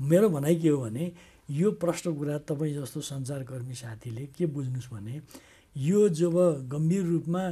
मेरो भनाइ के हो भने यो प्रश्न कुरा तपाईँ जस्तो सञ्चारकर्मी साथीले के बुझ्नुहोस् भने यो जब गम्भीर रूपमा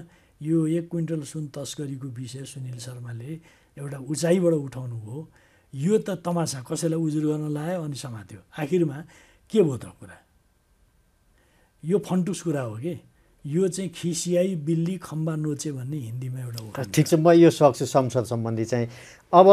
यो एक क्विन्टल सुन तस्करीको विषय सुनिल शर्माले एउटा उचाइबाट उठाउनु हो यो त तमासा कसैलाई उजुर गर्न लायो अनि समात्यो। आखिरमा के भयो त कुरा? यो फन्टुस कुरा हो कि? यो चाहिँ खिसियाई बिल्ली खम्बा नोचे भन्ने हिन्दीमा एउटा उखान ठिक छ म यो सक्छु संसद सम्बन्धी चाहिँ। अब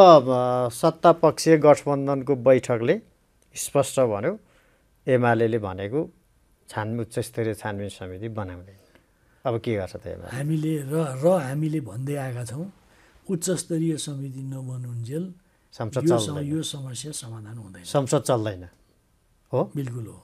सत्ता पक्षीय गठबन्धनको बैठकले स्पष्ट भन्यो। एमाले भनेको छान उच्च स्तरीय छानबिन समिति बनाउँदैन अब के गर्छ त एमाले? हामीले र र हामीले भन्दै आएका छौँ उच्च स्तरीय समिति नबनुन्जेल संसद यो समस्या समाधान हुँदैन। संसद चल्दैन। हो? बिल्कुल हो।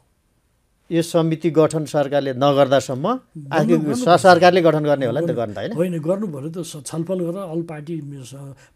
यो समिति गठन सरकारले नगर्दासम्म सरकारले गठन गर्ने होला नि त गर्न त होइन? होइन गर्नु पऱ्यो त। छलफल गरेर अल पार्टी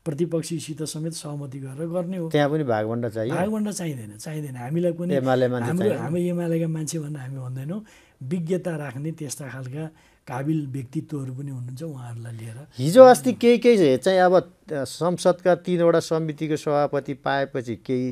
प्रतिपक्षीसित समेत सहमति गरेर गर्ने हो। त्यहाँ पनि भागभण्ड चाहियो। भागभण्ड चाहिँदैन चाहिँदैन। हामीलाई कुनै मान्छे हाम्रो एमालेका मान्छे भनेर हामी भन्दैनौँ। विज्ञता राख्ने त्यस्ता खालका काबिल व्यक्तित्वहरू पनि हुनुहुन्छ उहाँहरूलाई लिएर। हिजो अस्ति केही केही चाहिँ अब संसदका तिनवटा समितिको सभापति पाएपछि केही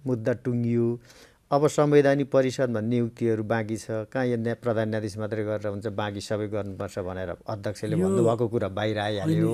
मुद्दा टुङ्गियो। अब संवैधानिक परिषदमा नियुक्तिहरू बाँकी छ। कहाँ यो न्या प्रधान न्यायाधीश मात्रै गरेर हुन्छ बाँकी सबै गर्नुपर्छ भनेर अध्यक्षले भन्नुभएको कुरा बाहिर आइहाल्यो।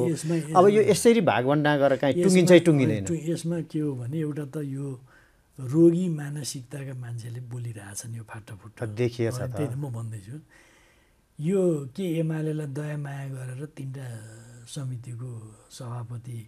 अब यो यसरी भागभण्ड गरेर कहीँ टुङ्गिन्छ टुङ्गिँदैन। यसमा के हो भने एउटा त यो रोगी मानसिकताका मान्छेले बोलिरहेछन् यो फाटाफुट्टा देखिएछ। त्यही म भन्दैछु। यो के एमालेलाई दया माया गरेर तिनवटा समितिको सभापति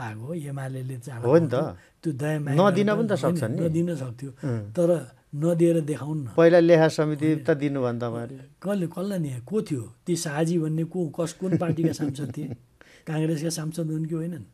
पाएको हो एमाले चाहना हो नि त। त्यो दया माया नदिन पनि त सक्छन् नि। नदिन सक्थ्यो। तर नदिएर देखाउन् न पहिला लेखा समिति त दिनु भयो नि तपाईँहरूले कसले कसलाई नि को थियो? ती शाहजी भन्ने को कस कुन पार्टीका सांसद थिए? काङ्ग्रेसका सांसद हुन् कि होइनन्?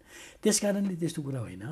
त्यस कारणले त्यस्तो कुरा होइन।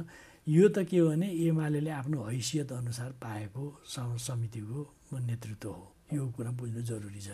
यो त के हो भने एमाले आफ्नो हैसियत अनुसार पाएको सम- समितिको नेतृत्व हो। यो कुरा बुझ्नु जरुरी छ।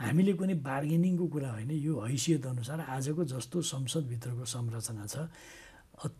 हामीले कुनै बार्गेनिङको कुरा होइन यो हैसियत अनुसार आजको जस्तो संसदभित्रको संरचना छ।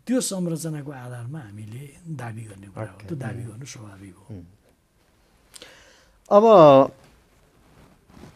त्यो संरचनाको आधारमा हामीले दाबी गर्ने कुरा हो। त्यो दाबी गर्नु स्वाभाविक हो। अब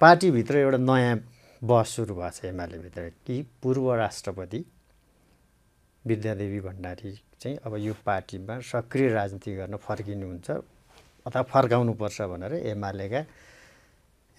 पार्टीभित्र एउटा नयाँ बहस सुरु भएको छ एमालेभित्र कि पूर्व राष्ट्रपति विद्यादेवी भण्डारी चाहिँ अब यो पार्टीमा सक्रिय राजनीति गर्न फर्किनुहुन्छ अथवा फर्काउनुपर्छ भनेर एमालेका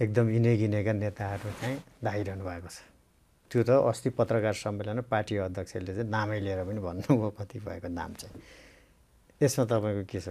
एकदम इनेगिनेका नेताहरू चाहिँ धाइरहनु भएको छ। त्यो त अस्ति पत्रकार सम्मेलनमा पार्टी अध्यक्षले चाहिँ नामै लिएर पनि भन्नुभयो कतिपयको नाम चाहिँ। यसमा तपाईँको के छ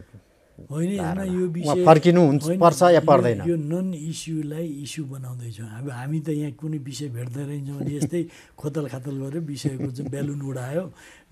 होइन यो विषय फर्किनु पर्छ या पर्दैन? यो नन इस्युलाई इस्यु बनाउँदैछौँ। अब हामी त यहाँ कुनै विषय भेट्दै रहन्छौँ भने यस्तै खोतल खातल गऱ्यो विषयको चाहिँ बेलुन उडायो।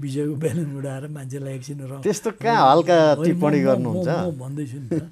विषयको बेलुन उडाएर मान्छेलाई एकछिन त्यस्तो कहाँ हल्का टिप्पणी गर्नुहुन्छ? भन्दैछु नि त।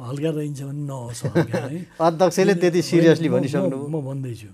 हल्का रहन्छ भने नहोस् है। अध्यक्षले त्यति सिरियसली भनिसक्नु। म- म भन्दैछु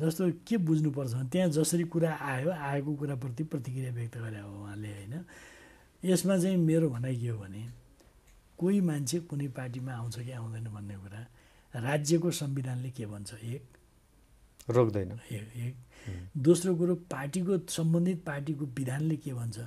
जस्तो के बुझ्नुपर्छ भने त्यहाँ जसरी कुरा आयो आएको कुराप्रति प्रतिक्रिया व्यक्त गरे हो उहाँले होइन। यसमा चाहिँ मेरो भनाइ के हो भने कोही मान्छे कुनै पार्टीमा आउँछ कि आउँदैन भन्ने कुरा राज्यको संविधानले के भन्छ? एक। रोक्दैन। एक। एक दोस्रो कुरो पार्टीको सम्बन्धित पार्टीको विधानले के भन्छ?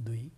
दुई।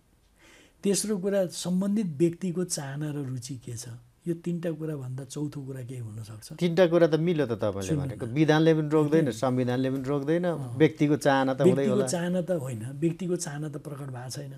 तेस्रो कुरा सम्बन्धित व्यक्तिको चाहना र रुचि के छ? यो तिनवटा कुराभन्दा चौथो कुरा केही हुनसक्छ। तिनवटा कुरा त मिल्यो त तपाईँले भनेको। विधानले पनि रोक्दैन संविधानले पनि रोक्दैन व्यक्तिको चाहना त व्यक्तिको चाहना त होइन। व्यक्तिको चाहना त प्रकट भएको छैन।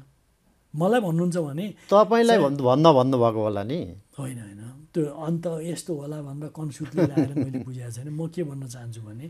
मलाई भन्नुहुन्छ भने तपाईँलाई भन् भन्न भन्नुभएको होला नि। होइन होइन। त्यो अन्त यस्तो होला भनेर कन्सुटले ल्याएर मैले बुझाएको छैन। म के भन्न चाहन्छु भने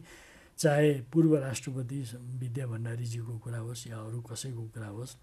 चाहे पूर्व राष्ट्रपति विद्या भण्डारीजीको कुरा होस् या अरू कसैको कुरा होस्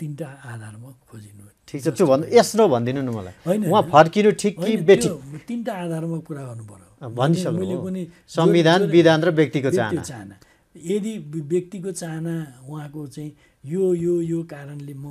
तिनवटा आधारमा खोजिनु। ठिक छ त्यो भन्नु यस नो भनिदिनु न मलाई। होइन, उहाँ। फर्किनु ठिक कि त्यो तिनवटा आधारमा कुरा गर्नु पर्यो। अँ, भनिसक्नु मैले। कुनै संविधान, विधान र व्यक्तिको चाहना। चाहना। यदि व्यक्तिको चाहना उहाँको चाहिँ यो यो यो कारणले म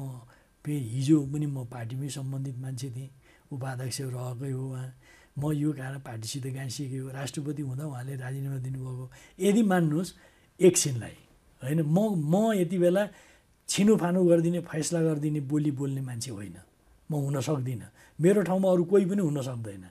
फेरि हिजो पनि म पार्टीमै सम्बन्धित मान्छे थिएँ। उपाध्यक्ष रहेकै हो उहाँ। म यो कारण पार्टीसित गाँसिएकै हो। राष्ट्रपति हुँदा उहाँले राजीनामा दिनुभएको। यदि मान्नुहोस् एकछिनलाई। होइन म म यति बेला छिनोफानो गरिदिने फैसला गरिदिने बोली बोल्ने मान्छे होइन। म हुन सक्दिनँ। मेरो ठाउँमा अरू कोही पनि हुन सक्दैन।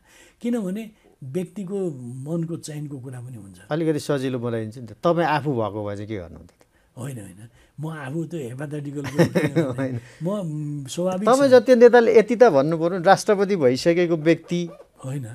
किनभने व्यक्तिको मनको चयनको कुरा पनि हुन्छ। अलिकति सजिलो बनाइदिन्छ नि त। तपाईँ आफू भएको भए चाहिँ के गर्नुहुन्थ्यो? होइन होइन। म आफू त्यो हेपाथेटिकल म म, स्वाभाविक तपाईँ। जति नेताले यति त भन्नु पऱ्यो राष्ट्रपति भइसकेको व्यक्ति होइन।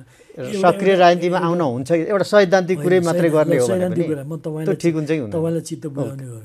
सक्रिय राजनीतिमा आउन हुन्छ एउटा सैद्धान्तिक कुरै मात्रै गर्ने हो सैद्धान्तिक कुरा। म तपाईँलाई ठिक हुन्छ तपाईँलाई चित्त बुझाउने हो।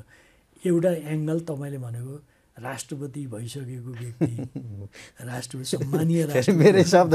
एउटा एङ्गल तपाईँले भनेको राष्ट्रपति भइसकेको व्यक्ति राष्ट्रपति सम्मानीय मेरै शब्द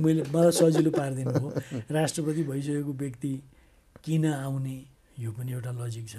मैले मलाई सजिलो पारिदिनु हो। राष्ट्रपति भइसकेको व्यक्ति किन आउने यो पनि एउटा लजिक छ।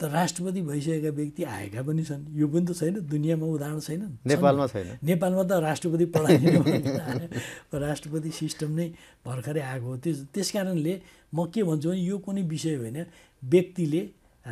त राष्ट्रपति भइसकेका व्यक्ति आएका पनि छन्। यो पनि त छैन। दुनियाँमा उदाहरण छैन। नेपालमा छैन। नेपालमा त राष्ट्रपति पढाइदिनु भनेर राष्ट्रपति सिस्टम नै भर्खरै आएको हो। त्यस त्यस कारणले म के भन्छु भने यो कुनै विषय होइन। व्यक्तिले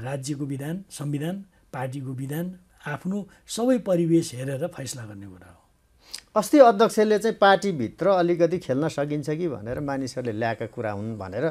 राज्यको विधान संविधान पार्टीको विधान आफ्नो सबै परिवेश हेरेर फैसला गर्ने कुरा हो। अस्ति अध्यक्षले चाहिँ पार्टीभित्र अलिकति खेल्न सकिन्छ कि भनेर मानिसहरूले ल्याएका कुरा हुन् भनेर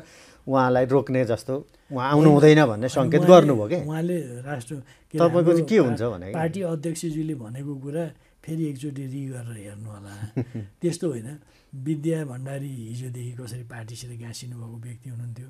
उहाँलाई रोक्ने जस्तो उहाँ आउनु हुँदैन भन्ने सङ्केत गर्नुभयो क्या उहाँले राष्ट्र तपाईँको चाहिँ के हुन्छ भने? पार्टी अध्यक्षज्यूले भनेको कुरा फेरि एकचोटि रि गरेर हेर्नु होला त्यस्तो होइन। विद्या भण्डारी हिजोदेखि कसरी पार्टीसित गाँसिनु भएको व्यक्ति हुनुहुन्थ्यो।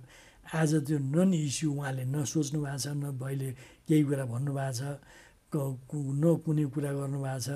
आज त्यो नन इस्यु उहाँले न सोच्नु भएको छ न अहिले केही कुरा भन्नुभएको छ न कुनै कुरा गर्नुभएको छ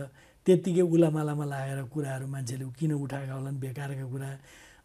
त्यत्तिकै उलामालामा लागेर कुराहरू मान्छेले किन उठाएका होलान् बेकारका कुरा।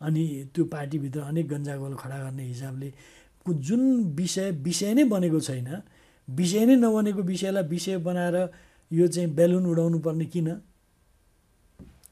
अनि त्यो पार्टीभित्र अनेक गन्जागोल खडा गर्ने हिसाबले जुन विषय विषय नै बनेको छैन विषय नै नबनेको विषयलाई विषय बनाएर यो चाहिँ बेलुन उडाउनु पर्ने किन?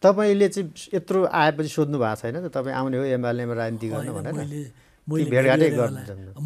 तपाईँले चाहिँ यत्रो आएपछि सोध्नु भएको छैन त? तपाईँ आउने हो एमएलएमा राजनीति गर्न भनेर। मैले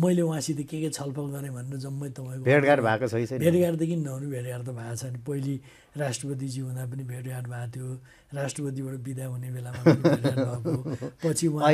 मैले उहाँसित के के छलफल गरेँ भनेर जम्मै तपाईँको भेटघाट भएको छ छैन? भेटघाटदेखि नहुने भेटघाट त भएको छ नि पहिले राष्ट्रपतिजी हुँदा पनि भेटघाट भएको थियो। राष्ट्रपतिबाट बिदा हुने बेलामा भएको पछि उहाँ?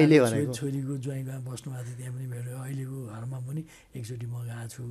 छोरीको ज्वाइँमा बस्नु भएको थियो त्यहाँ पनि भेट। अहिलेको घरमा पनि एकचोटि म गएको छु।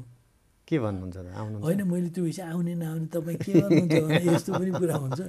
के भन्नुहुन्छ त? आउनुहुन्छ। होइन मैले त्यो विषय आउने नआउने तपाईँ के गर्नुहुन्छ भने यस्तो पनि कुरा हुन्छ।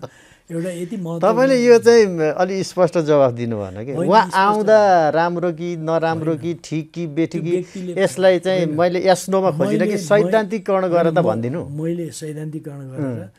एउटा यति महत्त्व तपाईँले यो चाहिँ अलि स्पष्ट जवाफ दिनु भएन कि उहाँ आउँदा राम्रो कि नराम्रो कि ठिक कि बेठिक त्यो कि यसलाई चाहिँ। मैले यस्नोमा खोजिनँ कि सैद्धान्तिकरण गरेर त भनिदिनु। मैले सैद्धान्तिकरण गरेर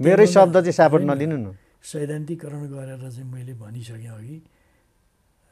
मेरै शब्द चाहिँ सापट नलिनु न। सैद्धान्तिकरण गरेर चाहिँ मैले भनिसकेँ अघि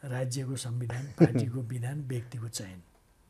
राज्यको संविधान पार्टीको विधान व्यक्तिको चयन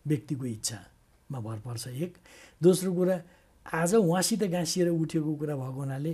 व्यक्तिको इच्छामा भर पर्छ एक। दोस्रो कुरा आज उहाँसित गाँसिएर उठेको कुरा भएको हुनाले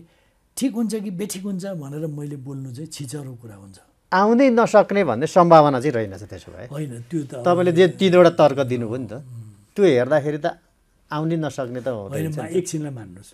ठिक हुन्छ कि बेठिक हुन्छ भनेर मैले बोल्नु चाहिँ छिचरो कुरा हुन्छ। आउनै नसक्ने भन्ने सम्भावना चाहिँ रहेनछ त्यसो भए। होइन त्यो त तपाईँले जे तिनवटा तर्क दिनुभयो नि त त्यो हेर्दाखेरि त आउनै नसक्ने त होइन मा एकछिनलाई मान्नुहोस्।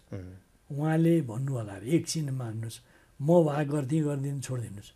उहाँले भन्नु होला अरे एकछिन मान्नुहोस्। म भए गरिदिएँ गरिदिनु छोडिदिनुहोस्।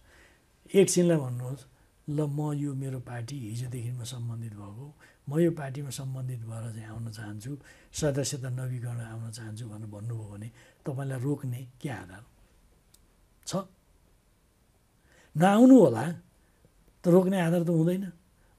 एकछिनलाई भन्नुहोस् ल म यो मेरो पार्टी हिजोदेखि म सम्बन्धित भएको। म यो पार्टीमा सम्बन्धित भएर चाहिँ आउन चाहन्छु सदस्यता नवीकरण आउन चाहन्छु भनेर भन्नुभयो भने तपाईँलाई रोक्ने के आधार? छ। नआउनु होला त रोक्ने आधार त हुँदैन।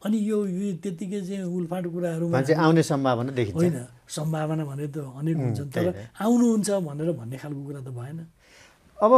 अनि यो यो त्यत्तिकै चाहिँ उल्फाट कुराहरूमा आउने सम्भावना देखिन्छ। होइन सम्भावना भने त अनेक हुन्छन् तर आउनुहुन्छ भनेर भन्ने खालको कुरा त भएन। अब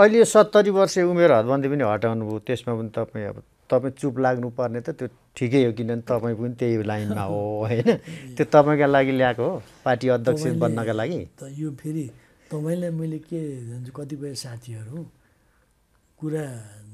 अहिले सत्तरी वर्ष उमेर हदबन्दी पनि हटाउनु भयो त्यसमा पनि तपाईँ अब तपाईँ चुप लाग्नुपर्ने त त्यो ठिकै हो किनभने तपाईँ पनि त्यही लाइनमा हो होइन? त्यो तपाईँका लागि ल्याएको हो पार्टी अध्यक्ष बन्नका लागि? त यो फेरि तपाईँलाई मैले के भन्छ कतिपय साथीहरू कुरा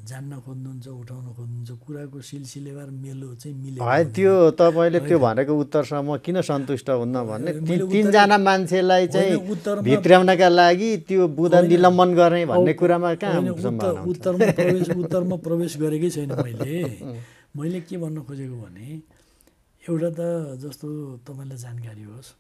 जान्न खोज्नुहुन्छ उठाउन खोज्नुहुन्छ कुराको सिलसिलेवार मेलो चाहिँ मिले है त्यो तपाईँले त्यो भनेको उत्तरसम्म किन सन्तुष्ट हुन्न भन्ने? उत्तर- तिनजना मान्छेलाई चाहिँ होइन, उत्तरमा- भित्र्याउनका लागि त्यो बुधा निलम्बन गर्ने भन्ने कुरामा कहाँ उत्तर? उत्तरमा प्रवेश उत्तरमा प्रवेश गरेकै छैन मैले। मैले के भन्न खोजेको भने एउटा त जस्तो तपाईँलाई जानकारी होस्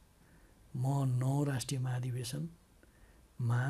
म नौ राष्ट्रिय महाधिवेशनमा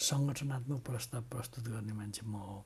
सङ्गठनात्मक प्रस्ताव प्रस्तुत गर्ने मान्छे म हो।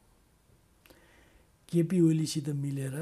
केपी ओलीसित मिलेर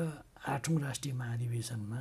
आठौँ राष्ट्रिय महाधिवेशनमा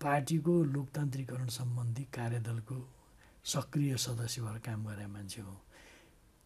पार्टीको लोकतान्त्रिकरण सम्बन्धी कार्यदलको सक्रिय सदस्य भएर काम गरे मान्छे हो।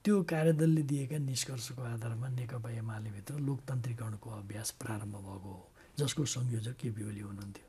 त्यो कार्यदलले दिएका निष्कर्षको आधारमा नेकपा एमालेभित्र लोकतान्त्रिकरणको अभ्यास प्रारम्भ भएको हो जसको संयोजक केपी ओली हुनुहुन्थ्यो।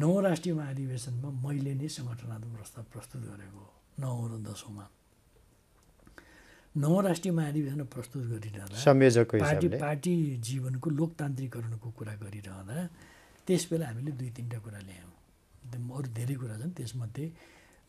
नौ राष्ट्रिय महाधिवेशनमा मैले नै सङ्गठनात्मक प्रस्ताव प्रस्तुत गरेको हो नौ र दसौँमा। नौ राष्ट्रिय महाधिवेशन प्रस्तुत गरिरहँदा पार्टी पार्टी जीवनको लोकतान्त्रिकरणको कुरा गरिरहँदा त्यस बेला हामीले दुई तिनवटा कुरा ल्यायौँ। अरू धेरै कुरा छन्। त्यसमध्ये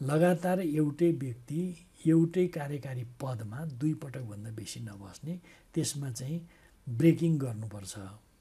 लगातार एउटै व्यक्ति एउटै कार्यकारी पदमा दुई पटकभन्दा बेसी नबस्ने त्यसमा चाहिँ ब्रेकिङ गर्नुपर्छ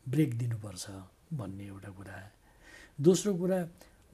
ब्रेक दिनुपर्छ भन्ने एउटा कुरा। दोस्रो कुरा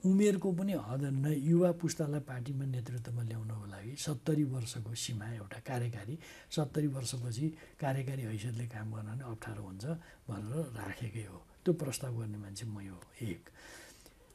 उमेरको पनि हद न युवा पुस्तालाई पार्टीमा नेतृत्वमा ल्याउनको लागि सत्तरी वर्षको सीमा एउटा कार्यकारी सत्तरी वर्षपछि कार्यकारी हैसियतले काम गर्न नै अप्ठ्यारो हुन्छ भनेर राखेकै हो। त्यो प्रस्ताव गर्ने मान्छे मै हो एक।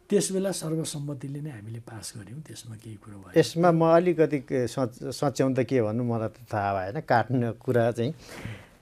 त्यस बेला सर्वसम्मतिले नै हामीले पास गऱ्यौँ त्यसमा केही कुरो भयो यसमा म अलिकति सच सच्याउँदा के भन्नु मलाई त थाहा भएन काट्ने कुरा चाहिँ।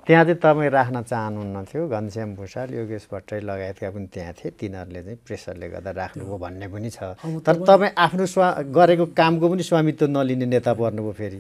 त्यहाँ चाहिँ तपाईँ राख्न चाहनुहुन्न थियो घनश्याम भूषाल योगेश भट्टराई लगायतका पनि त्यहाँ थिए। तिनीहरूले चाहिँ प्रेसरले गर्दा राख्नुभयो भन्ने पनि छ। तर तपाईँ आफ्नो स्वा गरेको कामको पनि स्वामित्व नलिने नेता पर्नुभयो फेरि।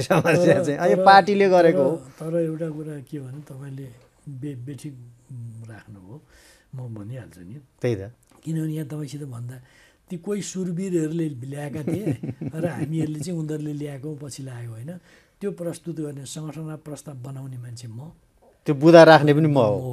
समस्या चाहिँ। यो पार्टीले गरेको हो। तर- तर एउटा कुरा के भने तपाईँले बे बेठिक राख्नुभयो। म भनिहाल्छु नि। त्यही त। किनभने यहाँ तपाईँसित भन्दा ती कोही सुरवीरहरूले ल्याएका थिए र हामीहरूले चाहिँ उनीहरूले ल्याएको पछि लाग्यो होइन। त्यो प्रस्तुत गर्ने सङ्गठनमा प्रस्ताव बनाउने मान्छे म। त्यो बुधा राख्ने पनि म हो।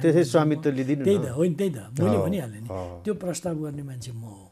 त्यसै। स्वामित्व लिदिनु त्यही न त होइन त्यही त। मैले भनिहालेँ नि। त्यो प्रस्ताव गर्ने मान्छे म हो।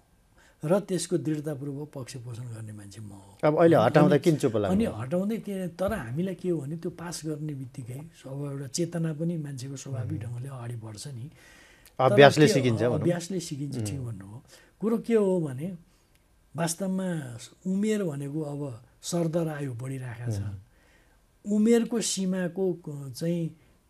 र त्यसको दृढतापूर्वक पक्ष पोषण गर्ने मान्छे म हो। अब अहिले हटाउँदा किन चुप अनि हटाउँदै के तर हामीलाई के हो भने त्यो पास गर्ने बित्तिकै अब एउटा चेतना पनि मान्छेको स्वाभाविक ढङ्गले अगाडि बढ्छ नि। अभ्यासले सिकिन्छ अभ्यासले सिकिन्छ ठिक भन्नु हो कुरो के हो भने वास्तवमा उमेर भनेको अब सरदर आयु बढिरहेको छ। उमेरको सीमाको चाहिँ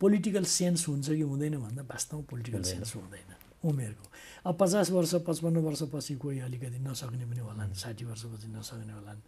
पोलिटिकल सेन्स हुन्छ कि हुँदैन भन्दा वास्तवमा पोलिटिकल सेन्स हुँदैन उमेरको। अब पचास वर्ष पचपन्न वर्षपछि कोही अलिकति नसक्ने पनि होलान् साठी वर्षपछि नसक्ने होलान्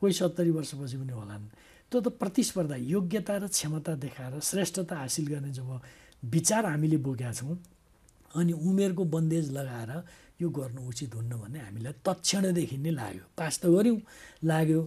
कोही सत्तरी वर्षपछि पनि होलान्। त्यो त प्रतिस्पर्धा योग्यता र क्षमता देखाएर श्रेष्ठता हासिल गर्ने जब विचार हामीले बोकेका छौँ अनि उमेरको बन्देज लगाएर यो गर्नु उचित हुन्न भन्ने हामीलाई तत्क्षणदेखि नै लाग्यो। पास त गऱ्यौँ लाग्यो।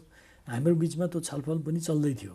हाम्रो बिचमा त्यो छलफल पनि चल्दै थियो।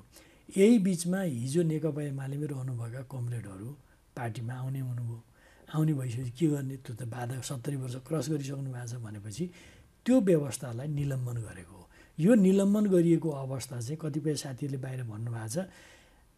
यही बिचमा हिजो नेकपा एमालेमै रहनुभएका कमरेडहरू पार्टीमा आउने हुनुभयो। आउने भइसकेपछि के गर्ने त्यो त बाधा सत्तरी वर्ष क्रस गरिसक्नु भएको छ भनेपछि त्यो व्यवस्थालाई निलम्बन गरेको हो। यो निलम्बन गरिएको अवस्था चाहिँ कतिपय साथीहरूले बाहिर भन्नुभएको छ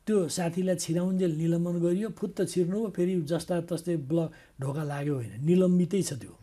त्यो साथीलाई छिराउन्जेल निलम्बन गरियो फुत्त छिर्नु फेरि जस्ता तस्तै ब्लक ढोका लाग्यो होइन निलम्बितै छ त्यो।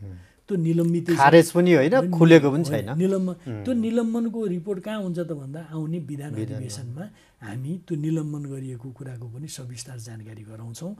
त्यो निलम्बितै खारेज पनि होइन खुलेको पनि छैन। निलम्बन त्यो निलम्बनको रिपोर्ट कहाँ हुन्छ त भन्दा आउने विधान। अधिवेशनमा हामी त्यो निलम्बन गरिएको कुराको पनि सविस्तार जानकारी गराउँछौँ।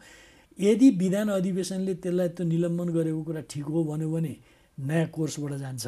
यदि विधान अधिवेशनले त्यसलाई त्यो निलम्बन गरेको कुरा ठिक हो भन्यो भने नयाँ कोर्सबाट जान्छ।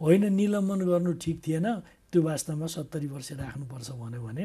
होइन निलम्बन गर्नु ठिक थिएन त्यो वास्तवमा सत्तरी वर्ष राख्नुपर्छ भन्यो भने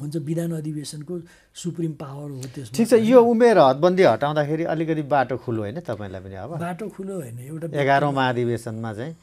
हुन्छ विधान अधिवेशनको सुप्रिम पावर हो त्यसमा ठिक छ यो उमेर हदबन्दी हटाउँदाखेरि अलिकति बाटो खुलो होइन तपाईँलाई पनि अब? बाटो खुलो होइन एउटा एघारौँ महाधिवेशनमा चाहिँ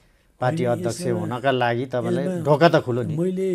पार्टी अध्यक्ष हुनका लागि तपाईँलाई ढोका त खुलो नि। मैले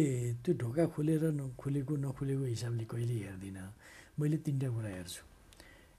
त्यो ढोका खोलेर नखुलेको नखुलेको हिसाबले कहिले हेर्दिनँ। मैले तिनवटा कुरा हेर्छु।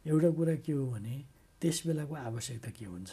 एउटा कुरा के हो भने त्यस बेलाको आवश्यकता के हुन्छ?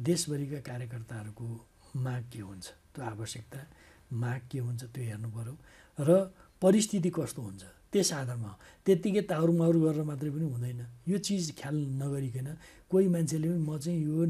देशभरिका कार्यकर्ताहरूको माग के हुन्छ? त्यो आवश्यकता माग के हुन्छ त्यो हेर्नु पऱ्यो र परिस्थिति कस्तो हुन्छ? त्यस आधारमा त्यत्तिकै ताउरू माउरू गरेर मात्रै पनि हुँदैन। यो चिज ख्याल नगरिकन कोही मान्छेले पनि म चाहिँ यो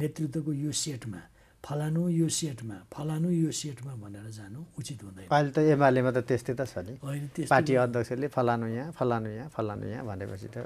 नेतृत्वको यो सेटमा फलानु यो सेटमा फलानु यो सेटमा भनेर जानु उचित हुँदैन। अहिले त एमालेमा त त्यस्तै त छ नि। होइन पार्टी अध्यक्षले फलानु यहाँ फलानु यहाँ फलानु यहाँ भनेपछि त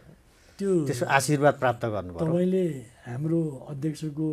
त्यो त्यसको आशीर्वाद प्राप्त गर्नु तपाईँले हाम्रो अध्यक्षको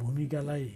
भूमिकालाई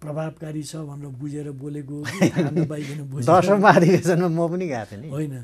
प्रभावकारी छ भनेर बुझेर बोलेको बुझेर। दसौँ महाधिवेशनमा म पनि गएको थिएँ नि। होइन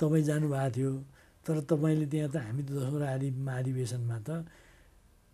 तपाईँ जानुभएको थियो तर तपाईँले त्यहाँ त हामी त दसौँ आदि महाधिवेशनमा त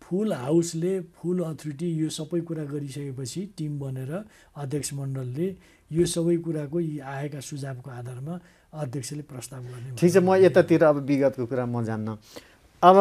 फुल हाउसले फुल अथोरिटी यो सबै कुरा गरिसकेपछि टिम बनेर अध्यक्ष मण्डलले यो सबै कुराको आएका सुझावको आधारमा अध्यक्षले प्रस्ताव गर्ने ठिक छ म यतातिर अब विगतको कुरा म जान्न। अब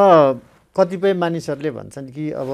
कतिपय मानिसहरूले भन्छन् कि अब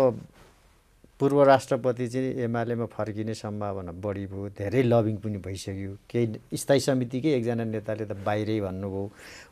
पूर्व राष्ट्रपति चाहिँ एमालेमा फर्किने सम्भावना बढी भयो धेरै लबिङ पनि भइसक्यो। केही स्थायी समितिकै एकजना नेताले त बाहिरै भन्नुभयो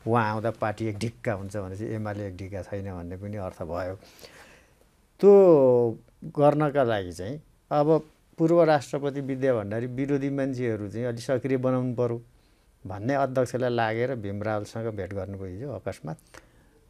उहाँ आउँदा पार्टी एक ढिक्का हुन्छ भने चाहिँ एमाले एक ढिक्का छैन भन्ने पनि अर्थ भयो। त्यो गर्नका लागि चाहिँ अब पूर्व राष्ट्रपति विद्या भण्डारी विरोधी मान्छेहरू चाहिँ अलिक सक्रिय बनाउनु पऱ्यो भन्ने अध्यक्षलाई लागेर भीमरावसँग भेट गर्नुभयो हिजो अकस्मात।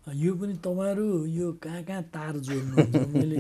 यो पनि तपाईँहरू यो कहाँ कहाँ तार जोड्नुहुन्छ? मैले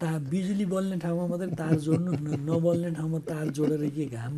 तार बिजुली बल्ने ठाउँमा मात्रै तार जोड्नु न नबल्ने ठाउँमा तार जोडेर के घाम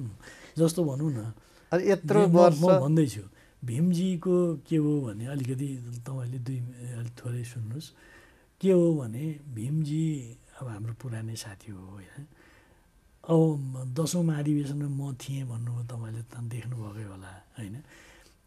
जस्तो भनौँ न। यत्रो म- वर्ष भन्दैछु भीमजीको के हो भने अलिकति तपाईँले दुई अलिक थोरै सुन्नुहोस्। के हो भने भीमजी अब हाम्रो पुरानै साथी हो होइन? अब दसौँ महाधिवेशनमा म थिएँ भन्नुभयो तपाईँले त देख्नुभएकै होला होइन?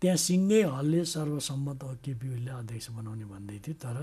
त्यहाँ सिङ्गै हलले सर्वसम्मत केपी ओलीले अध्यक्ष बनाउने भन्दै थियो तर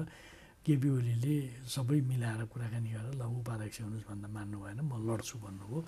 केपी ओलीले सबै मिलाएर कुराकानी गरेर ल उपाध्यक्ष हुनुहोस् भन्दा मान्नु भएन म लड्छु भन्नुभयो।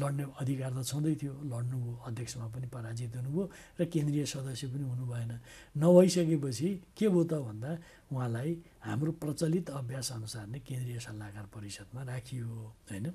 लड्ने अधिकार त छँदै थियो। लड्नुभयो अध्यक्षमा पनि पराजित हुनुभयो र केन्द्रीय सदस्य पनि हुनु भएन। नभइसकेपछि के भयो त भन्दा उहाँलाई हाम्रो प्रचलित अभ्यास अनुसार नै केन्द्रीय सल्लाहकार परिषदमा राखियो होइन?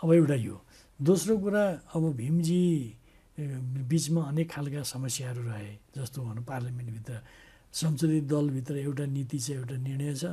अब एउटा यो दोस्रो कुरा अब भीमजी बिचमा अनेक खालका समस्याहरू रहे जस्तो भनौँ पार्लियामेन्टभित्र संसदीय दलभित्र एउटा नीति छ एउटा निर्णय छ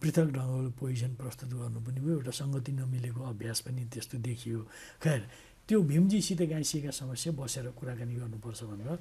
पृथक ढङ्गले पोजिसन प्रस्तुत गर्नु पनि भयो एउटा सङ्गति नमिलेको अभ्यास पनि त्यस्तो देखियो। खैर त्यो भीमजीसित गाँसिएका समस्या बसेर कुराकानी गर्नुपर्छ भनेर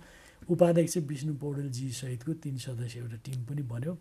उपाध्यक्ष विष्णु पौडेलजी सहितको तिन सदस्य एउटा टिम पनि बन्यो।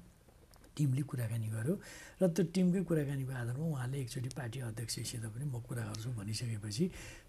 टिमले कुराकानी गर्यो र त्यो टिमकै कुराकानीको आधारमा उहाँले एकचोटि पार्टी अध्यक्षसित पनि म कुरा गर्छु भनिसकेपछि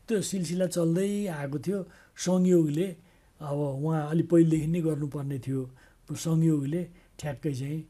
त्यो सिलसिला चल्दै आएको थियो। संयोगले अब उहाँ अलिक पहिलेदेखि नै गर्नुपर्ने थियो। संयोगले ठ्याक्कै चाहिँ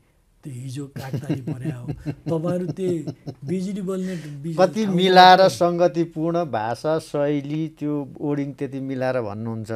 त्यो हिजो कागताली पर्या हो। तपाईँहरू त्यही बिजुली बल्ने कति मिलाएर सङ्गतिपूर्ण भाषा शैली त्यो ओडिङ त्यति मिलाएर भन्नुहुन्छ।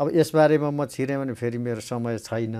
अब यसबारेमा म छिरेँ भने फेरि मेरो समय छैन।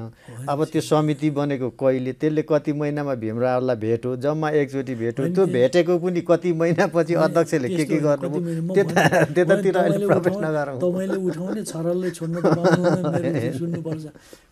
अब त्यो समिति बनेको कहिले? त्यसले कति महिनामा भीमरावलाई भेट हो जम्मा एकचोटि भेट हो त्यो भेटेको पनि कति महिनापछि अध्यक्षले के के म त्यता त्यतातिर अहिले प्रवेश नगरौँ तपाईँले उठाउने छरलले छोड्नु सुन्नुपर्छ।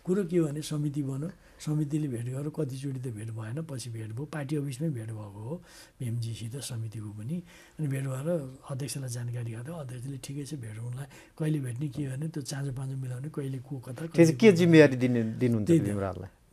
कुरो के हो भने समिति बन्यो। समितिले भेट गर्यो कतिचोटि त भेट भएन पछि भेट भयो पार्टी अफिसमै भेट भएको हो भीमजीसित समितिको पनि। अनि भेट भएर अध्यक्षलाई जानकारी गर्दा अध्यक्षले ठिकै छ भेट हुनलाई कहिले भेट्ने के गर्ने त्यो चाँजो पाँजो मिलाउने कहिले को कता के जिम्मेवारी दिनु दिनुहुन्छ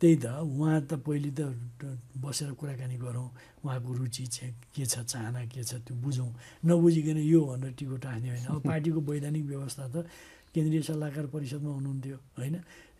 त्यही त। उहाँ त पहिले त बसेर कुराकानी गरौँ उहाँको रुचि के छ चाहना के छ त्यो बुझौँ। नबुझिकन यो भनेर टिको टाँस्ने होइन। अब पार्टीको वैधानिक व्यवस्था त केन्द्रीय सल्लाहकार परिषदमा हुनुहुन्थ्यो होइन?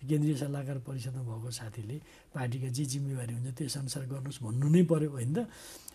केन्द्रीय सल्लाहकार परिषदमा भएको साथीले पार्टीका जे जिम्मेवारी हुन्छ त्यसअनुसार गर्नुहोस् भन्नु नै पऱ्यो होइन त।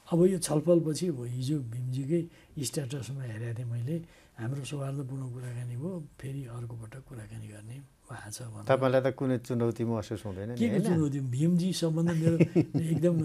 अब यो छलफलपछि हो हिजो भीमजीकै स्ट्याटसमा हेरेको थिएँ मैले हाम्रो सौहार्दपूर्ण कुराकानी भयो फेरि अर्कोपटक कुराकानी गर्ने भएको छ तपाईँलाई त कुनै चुनौती महसुस हुँदैन के को चुनौती? भीमजी सम्बन्ध मेरो एकदम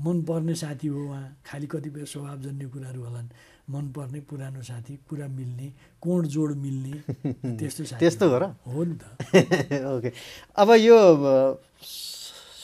मनपर्ने साथी हो उहाँ। खालि कतिपय स्वभावजन्य कुराहरू होलान्। मनपर्ने पुरानो साथी कुरा मिल्ने कोण जोड मिल्ने त्यस्तो साथी त्यस्तो हो। र? हो नि त। ओके। अब यो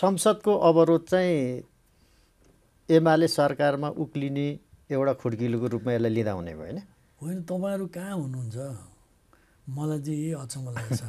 संसदको अवरोध चाहिँ एमाले सरकारमा उक्लिने एउटा खुड्किलोको रूपमा यसलाई लिँदा हुने भयो होइन होइन तपाईँहरू कहाँ हुनुहुन्छ? मलाई चाहिँ यही अचम्म लाग्छ।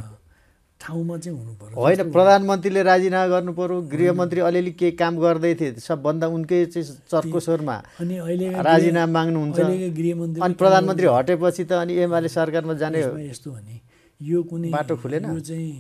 ठाउँमा चाहिँ हुनु पर्यो। होइन प्रधानमन्त्रीले राजीनामा गर्नु पर्यो गृहमन्त्री अलिअलि केही काम गर्दै थिए सबभन्दा उनकै चाहिँ चर्को स्वरमा अनि अहिले राजीनामा माग्नुहुन्छ। गृहमन्त्री अनि प्रधानमन्त्री हटेपछि त अनि एमाले सरकारमा जाने यस्तो हो नि यो कुनै बाटो खुलेन? यो चाहिँ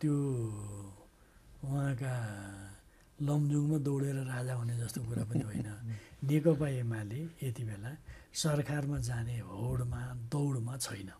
त्यो उहाँका लमजुङमा दौडेर राजा हुने जस्तो कुरा पनि होइन। नेकपा एमाले यति बेला सरकारमा जाने होडमा दौडमा छैन।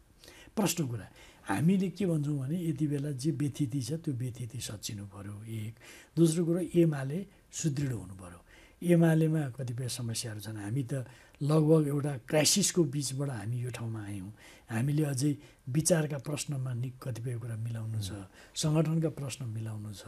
प्रश्न कुरा हामीले के भन्छौँ भने यति बेला जे व्यथिति छ त्यो व्यथिति सच्चिनु पऱ्यो एक। दोस्रो कुरो एमाले सुदृढ हुनु पऱ्यो एमालेमा कतिपय समस्याहरू छन्। हामी त लगभग एउटा क्राइसिसको बिचबाट हामी यो ठाउँमा आयौँ। हामीले अझै विचारका प्रश्नमा नि कतिपय कुरा मिलाउनु छ। सङ्गठनका प्रश्न मिलाउनु छ।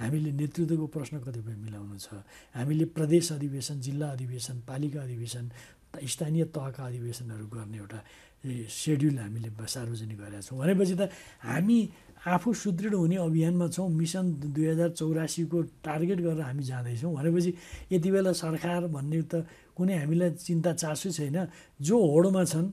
हामीले नेतृत्वको प्रश्न कतिपय मिलाउनु छ। हामीले प्रदेश अधिवेशन जिल्ला अधिवेशन पालिका अधिवेशन स्थानीय तहका अधिवेशनहरू गर्ने एउटा सेड्युल हामीले सार्वजनिक गरेका छौँ। भनेपछि त हामी आफू सुदृढ हुने अभियानमा छौँ मिसन दुई हजार चौरासीको टार्गेट गरेर हामी जाँदैछौँ। भनेपछि यति बेला सरकार भन्ने त कुनै हामीलाई चिन्ता चासो छैन। जो होडमा छन्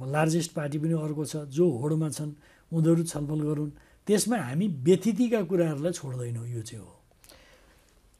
लार्जेस्ट पार्टी पनि अर्को छ जो होडमा छन् उनीहरू छलफल गरून्। त्यसमा हामी व्यथितिका कुराहरूलाई छोड्दैनौँ यो चाहिँ हो।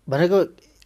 भनेको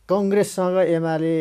कङ्ग्रेससँग एमाले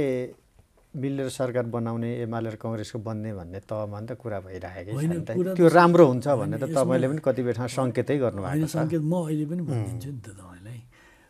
मिलेर सरकार बनाउने एमाले र कङ्ग्रेसको बन्ने भन्ने तहमा नि त कुरा भइरहेकै छ होइन, नि त। कुरा त- त्यो राम्रो हुन्छ भन्ने त तपाईँले पनि कतिपय ठाउँ सङ्केतै गर्नुभएको छ। सङ्केत म अहिले पनि भनिदिन्छु नि त तपाईँलाई।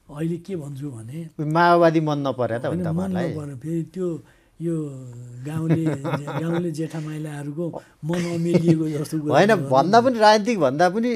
अहिले के भन्छु भने माओवादी मन नपर्यो त तपाईँलाई फेरि त्यो यो गाउँले गाउँले जेठा माइलाहरूको मन अमेलिएको जस्तो होइन। भन्दा पनि राजनीतिक भन्दा पनि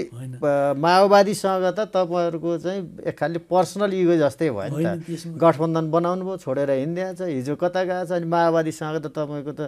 माओवादीसँग त तपाईँहरूको चाहिँ एक खालि पर्सनल इगो जस्तै भयो नि गठबन्धन बनाउनु भयो छोडेर हिँडिदिएको छ हिजो कता गएको छ अनि माओवादीसँग त तपाईँको त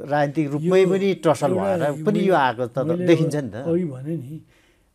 राजनीतिक रूपमै पनि टसल भएर पनि यो आएको त देखिन्छ नि त। अघि भने नि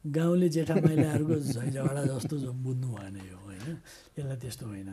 गाउँले जेठा माइलाहरूको झै झगडा जस्तो बुझ्नु भएन यो होइन? यसलाई त्यस्तो होइन।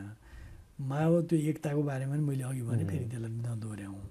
माओ त्यो एकताको बारेमा पनि मैले अघि भने फेरि त्यसलाई नदोहोऱ्याउँ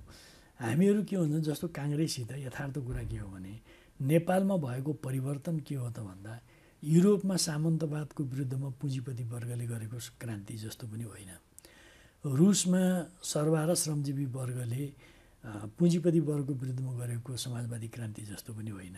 हामीहरू के हुन्छ जस्तो काङ्ग्रेससित यथार्थ कुरा के हो भने नेपालमा भएको परिवर्तन के हो त भन्दा युरोपमा सामन्तवादको विरुद्धमा पुँजीपति वर्गले गरेको क्रान्ति जस्तो पनि होइन। रुसमा सर्वा र श्रमजीवी वर्गले पुँजीपति वर्गको विरुद्धमा गरेको समाजवादी क्रान्ति जस्तो पनि होइन।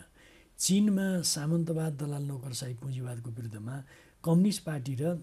चिनमा सामन्तवाद दलाल नोकरसाही पुँजीवादको विरुद्धमा कम्युनिस्ट पार्टी र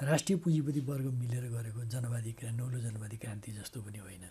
राष्ट्रिय पुँजीपति वर्ग मिलेर गरेको जनवादी क्रान्ति नौलो जनवादी क्रान्ति जस्तो पनि होइन।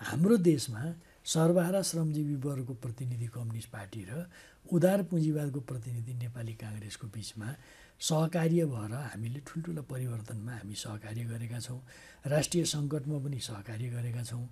हाम्रो देशमा सर्वहारा श्रमजीवी वर्गको प्रतिनिधि कम्युनिस्ट पार्टी र उदार पुँजीवादको प्रतिनिधि नेपाली काङ्ग्रेसको बिचमा सहकार्य भएर हामीले ठुल्ठुला परिवर्तनमा हामी सहकार्य गरेका छौँ। राष्ट्रिय सङ्कटमा पनि सहकार्य गरेका छौँ।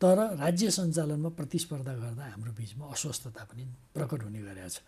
तर राज्य सञ्चालनमा प्रतिस्पर्धा गर्दा हाम्रो बिचमा अस्वस्थता पनि प्रकट हुने गरेको छ।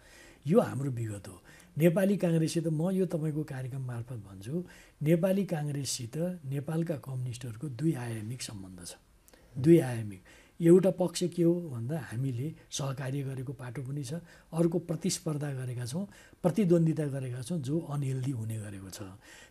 यो हाम्रो विगत हो। नेपाली काङ्ग्रेससित म यो तपाईँको कार्यक्रम मार्फत भन्छु नेपाली काङ्ग्रेससित नेपालका कम्युनिस्टहरूको दुई आयामिक सम्बन्ध छ। दुई आयामिक। एउटा पक्ष के हो भन्दा हामीले सहकार्य गरेको पाटो पनि छ अर्को प्रतिस्पर्धा गरेका छौँ प्रतिद्वन्दिता गरेका छौँ जो अनहेल्दी हुने गरेको छ।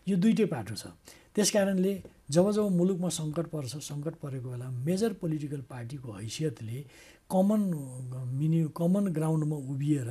यो दुइटै पाटो छ। त्यस कारणले जब जब मुलुकमा सङ्कट पर्छ सङ्कट परेको बेला मेजर पोलिटिकल पार्टीको हैसियतले कमन मिनि कमन ग्राउन्डमा उभिएर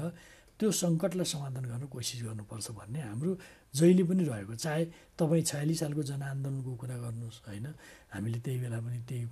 त्यो सङ्कटलाई समाधान गर्न कोसिस गर्नुपर्छ भन्ने हाम्रो जहिले पनि रहेको चाहे तपाईँ छयालिस सालको जनआन्दोलनको कुरा गर्नुहोस् होइन? हामीले त्यही बेला पनि त्यही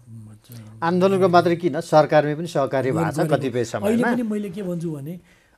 आन्दोलनको मात्रै किन? सरकारमै पनि सहकारी भएको छ। कतिपय अहिले पनि मैले के भन्छु भने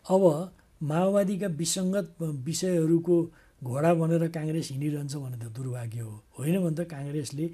अब माओवादीका विसङ्गत विषयहरूको घोडा बनेर काङ्ग्रेस हिँडिरहन्छ भने त दुर्भाग्य हो। होइन भने त काङ्ग्रेसले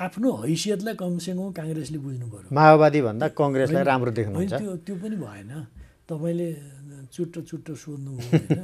आफ्नो हैसियतलाई कमसेकम काङ्ग्रेसले बुझ्नु पऱ्यो माओवादी भन्दा कङ्ग्रेसलाई राम्रो होइन देख्नुहुन्छ त्यो त्यो पनि भएन। तपाईँले चुट्टो चुट्टो सोध्नु होइन?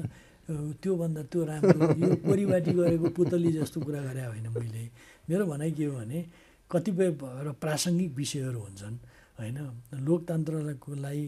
त्योभन्दा त्यो राम्रो यो कोरिबाटी गरेको पुतली जस्तो कुरा गरे होइन मैले। मेरो भनाइ के हो भने कतिपय भ- प्रासङ्गिक विषयहरू हुन्छन् होइन? लोकतन्त्रलाई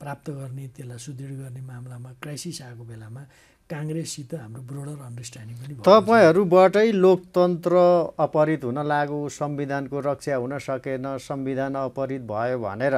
प्राप्त गर्ने त्यसलाई सुदृढ गर्ने मामलामा क्राइसिस आएको बेलामा काङ्ग्रेससित हाम्रो ब्रोडर अन्डरस्ट्यान्डिङ पनि। तपाईँहरूबाटै लोकतन्त्र अपहरित हुन लाग्यो संविधानको रक्षा हुन सकेन संविधान अपहरित भयो भनेर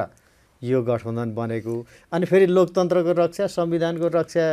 यो गठबन्धन बनेको। अनि फेरि लोकतन्त्रको रक्षा संविधानको रक्षा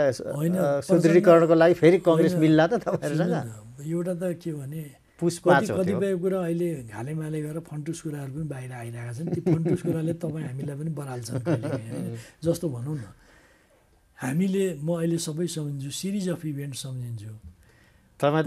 सुदृढीकरणको लागि फेरि कङ्ग्रेस मिल्ला त तपाईँहरूसँग एउटा त के भने कतिपय कुरा अहिले घालेमाले गरेर फन्टुस कुराहरू पनि बाहिर आइरहेका छन्। ती फन्टुस कुराले तपाईँ हामीलाई पनि होइन? जस्तो भनौँ न हामीले म अहिले सबै सम्झिन्छु सिरिज अफ इभेन्ट सम्झिन्छु।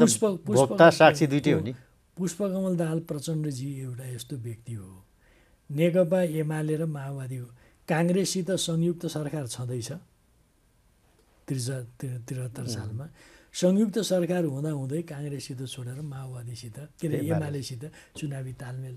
पुष्प- पुष्प- साक्षी दुइटै हो नि। पुष्पकमल दाहाल प्रचण्डजी एउटा यस्तो व्यक्ति हो। नेकपा एमाले र माओवादी हो। काङ्ग्रेससित संयुक्त सरकार छँदैछ। त्रिसा त्रिहत्तर सालमा। संयुक्त सरकार हुँदाहुँदै काङ्ग्रेससित छोडेर माओवादीसित के अरे एमालेसित चुनावी तालमेल।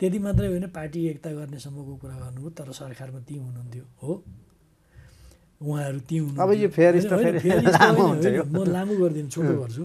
त्यति मात्रै होइन पार्टी एकता गर्नेसम्मको कुरा गर्नुभयो तर सरकारमा ती हुनुहुन्थ्यो। हो? उहाँहरू ती हुनु अब यो। म लामो गरिदिनु छोटो गर्छु।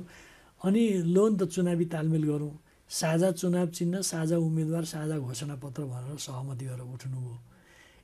अनि लो नि त चुनावी तालमेल गरौँ। साझा चुनाव चिन्ह साझा उम्मेदवार साझा घोषणापत्र भनेर सहमति गरेर उठ्नुभयो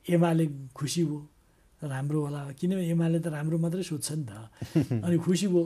एमाले खुसी भयो राम्रो होला। किनभने एमाले त राम्रो मात्रै सोध्छ नि त। अनि खुसी भयो।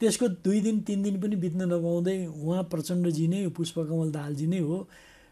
त्यसको दुई दिन तिन दिन पनि बित्न नपाउँदै उहाँ प्रचण्डजी नै पुष्पकमल दाहालजी नै हो।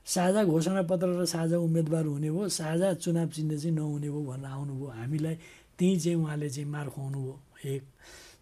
साझा घोषणापत्र र साझा उम्मेदवार हुने भयो। साझा चुनाव चिन्ह चाहिँ नहुने भयो भनेर आउनुभयो। हामीलाई त्यहीँ चाहिँ उहाँले चाहिँ मार खुवाउनु भयो एक।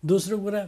दोस्रो कुरा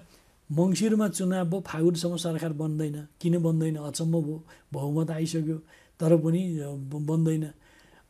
मङ्सिरमा चुनाव भयो फागुनसम्म सरकार बन्दैन। किन बन्दैन? अचम्म भयो। बहुमत आइसक्यो तर पनि बन्दैन।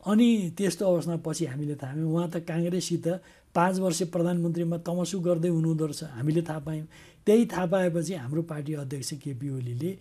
अनि त्यस्तो अवस्थामा पछि हामीले थाहा पायौँ उहाँ त काङ्ग्रेससित पाँच वर्ष प्रधानमन्त्रीमा तमसु गर्दै हुनुहुँदो रहेछ। हामीले थाहा पायौँ। त्यही थाहा पाएपछि हाम्रो पार्टी अध्यक्ष केपी ओलीले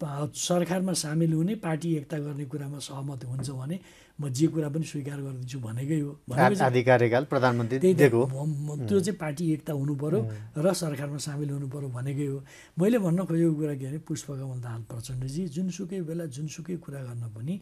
सरकारमा सामेल हुने पार्टी एकता गर्ने कुरामा सहमत हुन्छ भने म जे कुरा पनि स्वीकार गरिदिन्छु भनेकै हो। प्रधानमन्त्री त्यो चाहिँ पार्टी एकता हुनु पऱ्यो र सरकारमा सामेल हुनु पऱ्यो भनेकै हो। मैले भन्न खोजेको कुरा के भने पुष्पकमल दाहाल प्रचण्डजी जुनसुकै बेला जुनसुकै कुरा गर्न पनि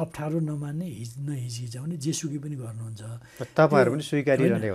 अप्ठ्यारो नमान्ने हिज नहिचकिचाउने जेसुकै पनि गर्नुहुन्छ। तपाईँहरू पनि स्वीकारिरहने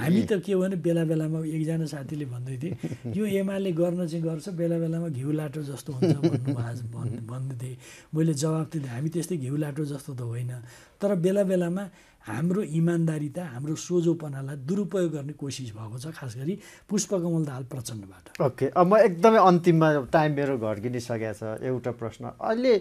हामी त के भने बेला बेलामा एकजना साथीले भन्दै थिए यो एमाले गर्न चाहिँ गर्छ बेला बेलामा घिउ लाटो जस्तो हुन्छ भन्नु आज भन् भन्दै थिएँ। मैले जवाब दिएँ हामी त्यस्तै घिउ लाटो जस्तो त होइन। तर बेला बेलामा हाम्रो इमान्दारिता हाम्रो सोझोपनालाई दुरुपयोग गर्ने कोसिस भएको छ खास गरी पुष्पकमल दाहाल प्रचण्डबाट। ओके अब म एकदमै अन्तिममा टाइम मेरो घड्किनिसकेको छ एउटा प्रश्न। अहिले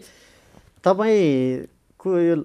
तपाईँको यो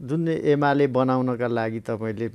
जुन एमाले बनाउनका लागि तपाईँले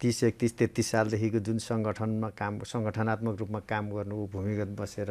तिस एकतिस तेत्तिस सालदेखिको जुन सङ्गठनमा काम सङ्गठनात्मक रूपमा काम गर्नुभयो भूमिगत बसेर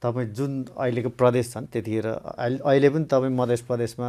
तपाईँ जुन अहिलेको प्रदेश छन् त्यतिखेर अहिले पनि तपाईँ मध्य प्रदेशमा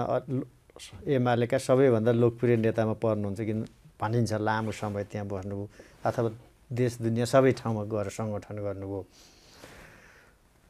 एमालेका सबैभन्दा लोकप्रिय नेतामा पर्नुहुन्छ किन भनिन्छ लामो समय त्यहाँ बस्नुभयो अथवा देश दुनियाँ सबै ठाउँमा गएर सङ्गठन गर्नुभयो।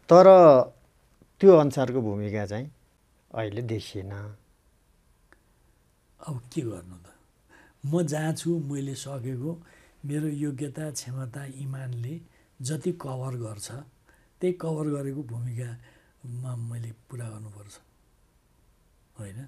तर त्यो अनुसारको भूमिका चाहिँ अहिले देखिएन। अब के गर्नु त? म जहाँ छु मैले सकेको। मेरो योग्यता क्षमता इमानले जति कभर गर्छ त्यही कभर गरेको भूमिकामा मैले पुरा गर्नुपर्छ। होइन?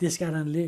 त्यस कारणले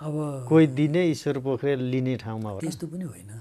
अब कोही दिनै ईश्वर पोखरेल लिने ठाउँमा? त्यस्तो पनि होइन।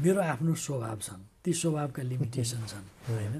मेरो आफ्नो स्वभाव छन्। ती स्वभावका लिमिटेसन छन्। होइन?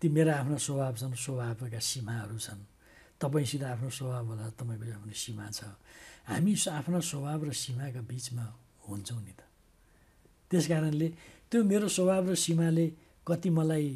ती मेरा आफ्ना स्वभाव छन् स्वभावका सीमाहरू छन्। तपाईँसित आफ्नो स्वभाव होला तपाईँको आफ्नो सीमा छ। हामी आफ्ना स्वभाव र सीमाका बिचमा हुन्छौँ नि त। त्यस कारणले त्यो मेरो स्वभाव र सीमाले कति मलाई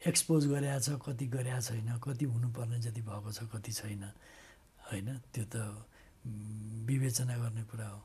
एक्सपोज गरेका छ कति गरेका छैन कति हुनुपर्ने जति भएको छ कति छैन होइन त्यो त विवेचना गर्ने कुरा हो।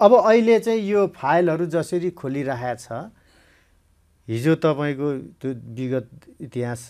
अब अहिले चाहिँ यो फाइलहरू जसरी खोलिरहेको छ हिजो तपाईँको त्यो विगत इतिहास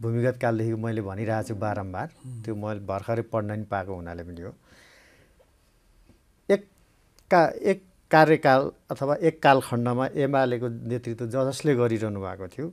भूमिगत कालदेखि मैले भनिरहेको छु बारम्बार त्यो मैले भर्खरै पढ्न नि पाएको हुनाले पनि हो। का एक कार्यकाल अथवा एक कालखण्डमा एमालेको नेतृत्व ज जसले गरिरहनु भएको थियो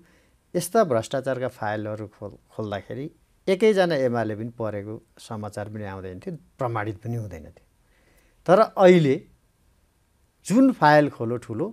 यस्ता भ्रष्टाचारका फाइलहरू खोल खोल्दाखेरि एकैजना एमाले पनि परेको समाचार पनि आउँदैन थियो प्रमाणित पनि हुँदैन थियो। तर अहिले जुन फाइल खोलो ठुलो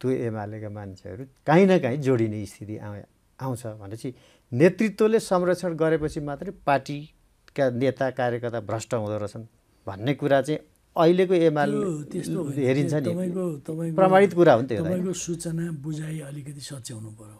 त्यो एमालेका मान्छेहरू काहीँ न काहीँ जोडिने स्थिति आउ आउँछ भनेपछि नेतृत्वले संरक्षण गरेपछि मात्रै पार्टीका नेता कार्यकर्ता भ्रष्ट हुँदो रहेछन् भन्ने कुरा चाहिँ अहिलेको एमाले त्यस्तो। हेरिन्छ नि। प्रमाणित कुरा हो नि त्यो तपाईँको सूचना बुझाइ अलिकति सच्याउनु पर्यो।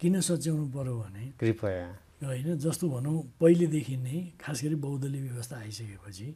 किन सच्याउनु पर्यो भने कृपया। होइन जस्तो भनौँ पहिलेदेखि नै खास गरी बहुदलीय व्यवस्था आइसकेपछि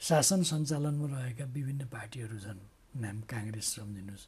शासन सञ्चालनमा रहेका विभिन्न पार्टीहरू छन्। नाम काङ्ग्रेस सम्झिनुहोस्।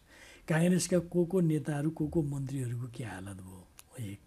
काङ्ग्रेसका को को नेताहरू को को मन्त्रीहरूको के हालत भयो? एक।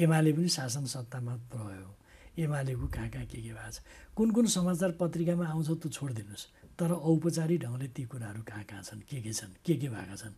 एमाले पनि शासन सत्तामा रह्यो। एमालेको कहाँ कहाँ के के भएको छ? कुन कुन समाचार पत्रिकामा आउँछ त्यो छोडिदिनुहोस्। तर औपचारिक ढङ्गले ती कुराहरू कहाँ कहाँ छन्? के के छन्? के के भएका छन्?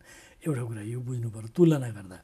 एउटा कुरा यो बुझ्नु पऱ्यो तुलना गर्दा।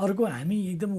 अर्को हामी एकदम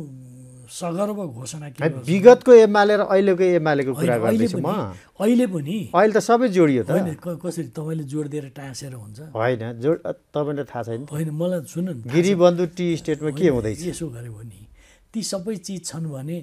सगर्व घोषणा के? विगतको एमाले र अहिलेको एमालेको कुरा गर्दैछु म। अहिले पनि। अहिले त सबै जोडियो त। होइन कसरी तपाईँले जोड दिएर टाँसेर हुन्छ? होइन जोड तपाईँलाई थाहा छैन। होइन मलाई सुन्नु न, थाहा छ। गिरिबन्धु टी स्टेटमा के हुँदैछ? यसो गरे हो नि ती सबै चिज छन् भने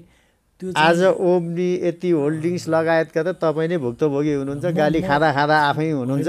आज ओम्नी यति होल्डिङ्स लगायतका त तपाईँ नै भुक्तभोगी हुनुहुन्छ गाली खाँदा खाँदा आफै हुनुहुन्छ।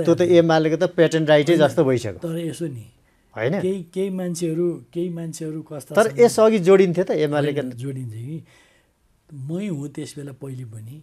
त्यो त एमालेको त पेटेन्ट राइटै जस्तो भइसक्यो। तर यसो नि होइन? केही केही मान्छेहरू केही मान्छेहरू कस्ता तर यसअघि जोडिन्थ्यो त एमालेका होइन, जोडिन्छ कि। मै हुँ त्यस बेला पहिले पनि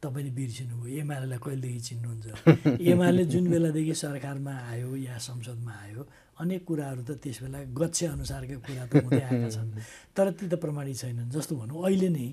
तपाईँले बिर्सिनुभयो। एमालेलाई कहिलेदेखि चिन्नुहुन्छ? एमाले जुन बेलादेखि सरकारमा आयो या संसदमा आयो अनेक कुराहरू त त्यस बेला गच्छे अनुसारका कुरा त हुँदै आएका छन्। तर ती त प्रमाणित छैनन्। जस्तो भनौँ अहिले नै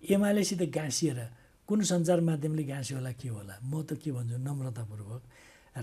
एमालेसित गाँसिएर कुन सञ्चार माध्यमले गाँस्यो होला के होला? म त के भन्छु नम्रतापूर्वक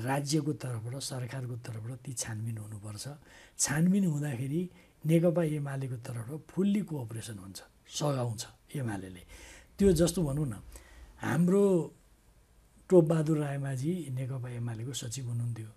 राज्यको तर्फबाट सरकारको तर्फबाट ती छानबिन हुनुपर्छ। छानबिन हुँदाखेरि नेकपा एमालेको तर्फबाट फुल्ली कोअपरेसन हुन्छ सघाउँछ एमाले त्यो जस्तो भनौँ न हाम्रो टोपबहादुर रायमाझी नेकपा एमालेको सचिव हुनुहुन्थ्यो।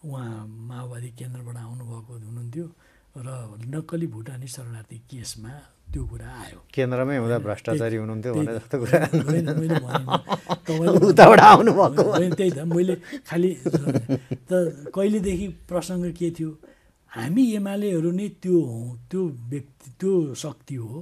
उहाँ माओवादी केन्द्रबाट आउनुभएको हुनुहुन्थ्यो र नक्कली भुटानी शरणार्थी केसमा त्यो कुरा आयो। केन्द्रमै हुँदा भ्रष्टाचारी हुनुहुन्थ्यो जस्तो कुरा उताबाट आउनुभएको। होइन, त्यही त। मैले खालि त कहिलेदेखि प्रसङ्ग के थियो? हामी एमालेहरू नै त्यो हौँ त्यो व्यक्ति त्यो शक्ति हो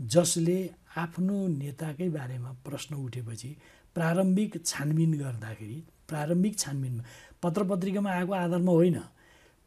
जसले आफ्नो नेताकै बारेमा प्रश्न उठेपछि प्रारम्भिक छानबिन गर्दाखेरि प्रारम्भिक छानबिनमा पत्र पत्रिकामा आएको आधारमा होइन।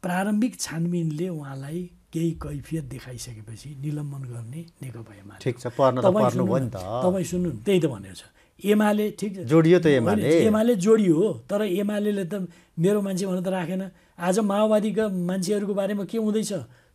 प्रारम्भिक छानबिनले उहाँलाई केही कैफियत देखाइसकेपछि निलम्बन गर्ने नेकपा एमाले ठिक छ तपाईँ सुन्नु त्यही त भनेको छ। एमाले ठिक जोडियो त एमाले। एमाले जोडियो तर एमाले त मेरो मान्छे भनेर त राखेन। आज माओवादीका मान्छेहरूको बारेमा के हुँदैछ?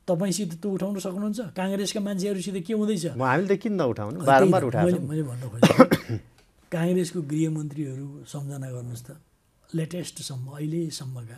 तपाईँसित त उठाउन सक्नुहुन्छ? काङ्ग्रेसका मान्छेहरूसित के हुँदैछ? हामीले त किन नउठाउनु मैले भन्न खोजेँ काङ्ग्रेसको गृहमन्त्रीहरू सम्झना गर्नुहोस् त। लेटेस्टसम्म अहिलेसम्मका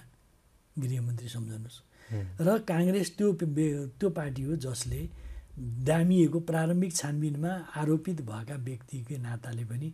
गृहमन्त्री सम्झनुहोस् र काङ्ग्रेस त्यो त्यो पार्टी हो जसले दामिएको प्रारम्भिक छानबिनमा आरोपित भएका व्यक्तिकै नाताले पनि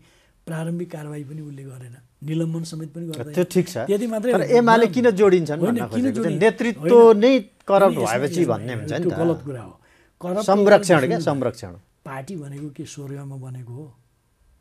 प्रारम्भिक कारवाही पनि उसले गरेन। निलम्बन समेत पनि गर्दैन। त्यो ठिक छ। त्यति मात्रै। एमाले किन जोडिन्छन् किन? नेतृत्व। नै करप्ट भएपछि भन्ने हुन्छ नि गलत कुरा हो। करप्ट संरक्षण संरक्षण पार्टी भनेको के? स्वर्गमा बनेको हो।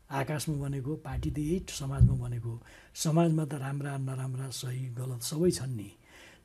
आकाशमा बनेको पार्टी त यही समाजमा बनेको समाजमा त राम्रा नराम्रा सही गलत सबै छन् नि।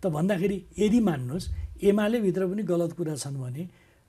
त भन्दाखेरि यदि मान्नुहोस् एमालेभित्र पनि गलत कुरा छन् भने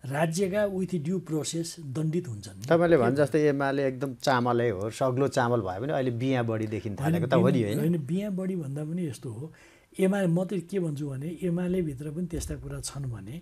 राज्यका विथ ड्यु प्रोसेस दण्डित हुन्छन्। तपाईँले भने जस्तै एमाले एकदम चामलै हो सग्लो चामल भयो भने अहिले बिहा बढी देखिन थालेको त हो नि होइन। होइन बिहा बढी भन्दा पनि यस्तो हो। एमाले म त के भन्छु भने एमालेभित्र पनि त्यस्ता कुरा छन् भने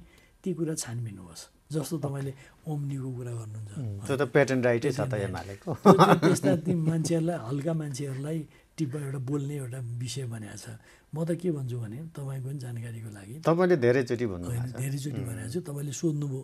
ती कुरा छानबिन होस्। जस्तो तपाईँले ओम्नीको कुरा गर्नुहुन्छ। त्यो त पेटेन्ट राइटै छ त एमालेको। त्यस्ता ती मान्छेहरूलाई हल्का मान्छेहरूलाई टिप्पा एउटा बोल्ने एउटा विषय बनाएको छ। म त के भन्छु भने तपाईँको पनि जानकारीको लागि। तपाईँले धेरैचोटि भन्नु धेरैचोटि भनेको छु। तपाईँले सोध्नुभयो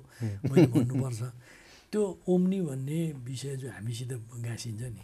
मैले भन्नुपर्छ। त्यो ओम्नी भन्ने विषय जो हामीसित गाँसिन्छ नि।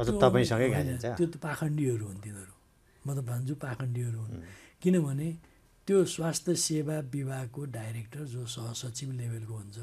अझ तपाईँसँगै त्यो त पाखण्डीहरू हुन् तिनीहरू। म त भन्छु पाखण्डीहरू हुन्। किनभने त्यो स्वास्थ्य सेवा विभागको डाइरेक्टर जो सहसचिव लेभलको हुन्छ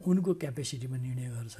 उनको क्यापेसिटीमा निर्णय गर्छ।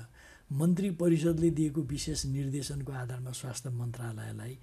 मन्त्री परिषदले दिएको विशेष निर्देशनको आधारमा स्वास्थ्य मन्त्रालयलाई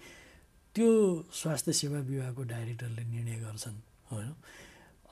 त्यो स्वास्थ्य सेवा विभागको डाइरेक्टरले निर्णय गर्छन् होइन?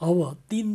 अब तिन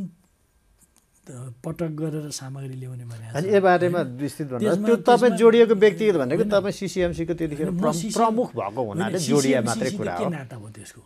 पटक गरेर सामग्री ल्याउने भने बारेमा विस्तृत त्यो तपाईँ जोडिएको व्यक्तिगत भनेको। तपाईँ सिसिएमसीको त्यतिखेर प्रमुख भएको हुनाले हो। नाता भयो त्यसको?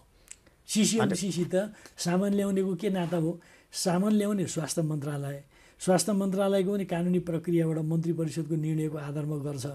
सिसिएमसिसी त सामान ल्याउनेको के नाता भयो सामान ल्याउने स्वास्थ्य मन्त्रालय। स्वास्थ्य मन्त्रालयको पनि कानुनी प्रक्रियाबाट मन्त्री परिषदको निर्णयको आधारमा गर्छ।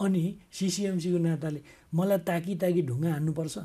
अनि सिसिएमसीको नाताले मलाई ताकी ताकी ढुङ्गा हान्नुपर्छ।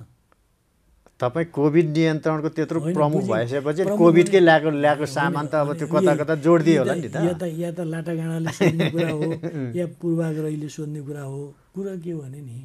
तपाईँ कोभिड नियन्त्रणको त्यत्रो प्रमुख। भइसकेपछि कोभिडकै ल्याएको ल्याएको सामान त अब त्यो कता कता जोडिदियो होला नि त। या त या त लाटागाँडाले सोध्ने कुरा हो या पूर्वाग्रहीले सोध्ने कुरा हो। कुरा के हो भने नि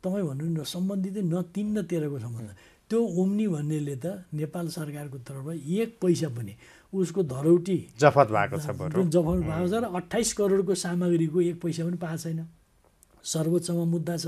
तपाईँ भन्नु न सम्बन्धितै न तिन न तेह्रको सम्बन्ध। त्यो ओम्नी भन्नेले त नेपाल सरकारको तर्फबाट एक पैसा पनि उसको धरौटी जफत भएको छ जफाउनु भएको छ र अठाइस करोडको सामग्रीको एक पैसा पनि पाएको छैन। सर्वोच्चमा मुद्दा छ।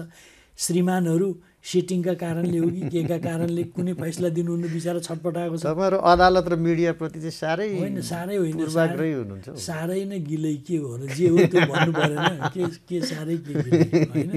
श्रीमानहरू सिटिङका कारणले हो कि केका कारणले कुनै फैसला दिनुहुन्न बिचरा छटपटाएको छ। तपाईँहरू अदालत र मिडियाप्रति चाहिँ साह्रै होइन साह्रै होइन साह्रै- हुनुहुन्छ हौ। साह्रै नै गिलै के हो र जे हो त्यो भन्नु परेन। के के साह्रै के होइन?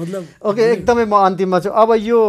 मतलब ओके एकदमै म अन्तिममा छु। अब यो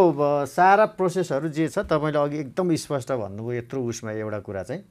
सारा प्रोसेसहरू जे छ तपाईँले अघि एकदम स्पष्ट भन्नुभयो यत्रो उसमा एउटा कुरा चाहिँ।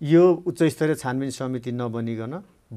यो उच्च स्तरीय छानबिन समिति नबनिकन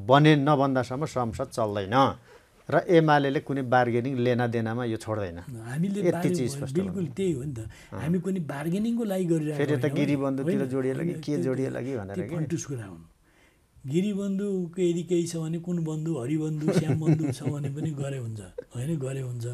बने नबन्दासम्म संसद चल्दैन। र एमाले कुनै बार्गेनिङ लेना देनामा यो छोड्दैन। हामीले यति बिल्कुल त्यही हो नि त। हामी कुनै बार्गेनिङको लागि गरिरहेको फेरि गिरिबन्धुतिर जोडिएला कि के जोडिएला कि भनेर फन्टुस कुरा हुन् गिरिबन्धुको यदि केही छ भने कुन बन्धु हरिबन्धु श्यामबन्धु छ भने पनि गरे हुन्छ। होइन? गरे हुन्छ।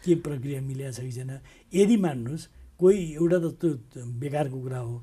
के प्रक्रिया मिल्या छ कि छैन? यदि मान्नुहोस् कोही एउटा त त्यो बेकारको कुरा हो।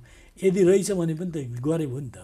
यदि रहेछ भने पनि त गरे भयो नि त।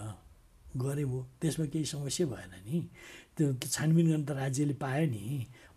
गरे भयो त्यसमा केही समस्या भएन नि। त्यो छानबिन गर्न त राज्यले पायो नि।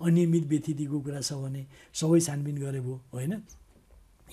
अनियमित व्यतिथिको कुरा छ भने सबै छानबिन गरे भयो होइन।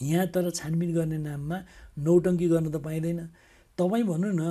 यहाँ तर छानबिन गर्ने नाममा नौटङ्की गर्न त पाइँदैन। तपाईँ भन्नु न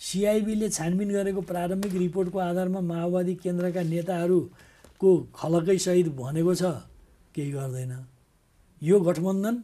सिआइबीले छानबिन गरेको प्रारम्भिक रिपोर्टको आधारमा माओवादी केन्द्रका नेताहरूको खलकै सहित भनेको छ केही गर्दैन। यो गठबन्धन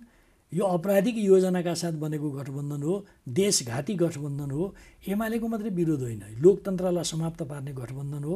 यो अपराधिक योजनाका साथ बनेको गठबन्धन हो देशघाती गठबन्धन हो एमालेको मात्रै विरोध होइन। लोकतन्त्रलाई समाप्त पार्ने गठबन्धन हो।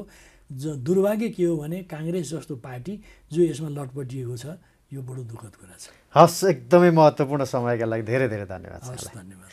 ज दुर्भाग्य के हो भने काङ्ग्रेस जस्तो पार्टी जो यसमा लटपटिएको छ यो बडो दुःखद कुरा छ। हस् एकदमै महत्त्वपूर्ण समयका लागि धेरै धेरै धन्यवाद हस् धन्यवाद।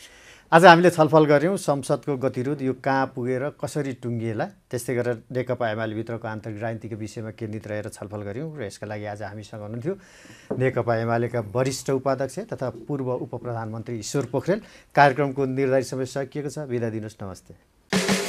आज हामीले छलफल गऱ्यौँ संसदको गतिरोध यो कहाँ पुगेर कसरी टुङ्गिएला त्यस्तै गरेर नेकपा एमालेभित्रको आन्तरिक राजनीतिको विषयमा केन्द्रित रहेर छलफल गऱ्यौँ र यसका लागि आज हामीसँग हुनुहुन्थ्यो नेकपा एमालेका वरिष्ठ उपाध्यक्ष तथा पूर्व उप प्रधानमन्त्री ईश्वर पोखरेल। कार्यक्रमको निर्धारित समय सकिएको छ। बिदा दिनुहोस्। नमस्ते।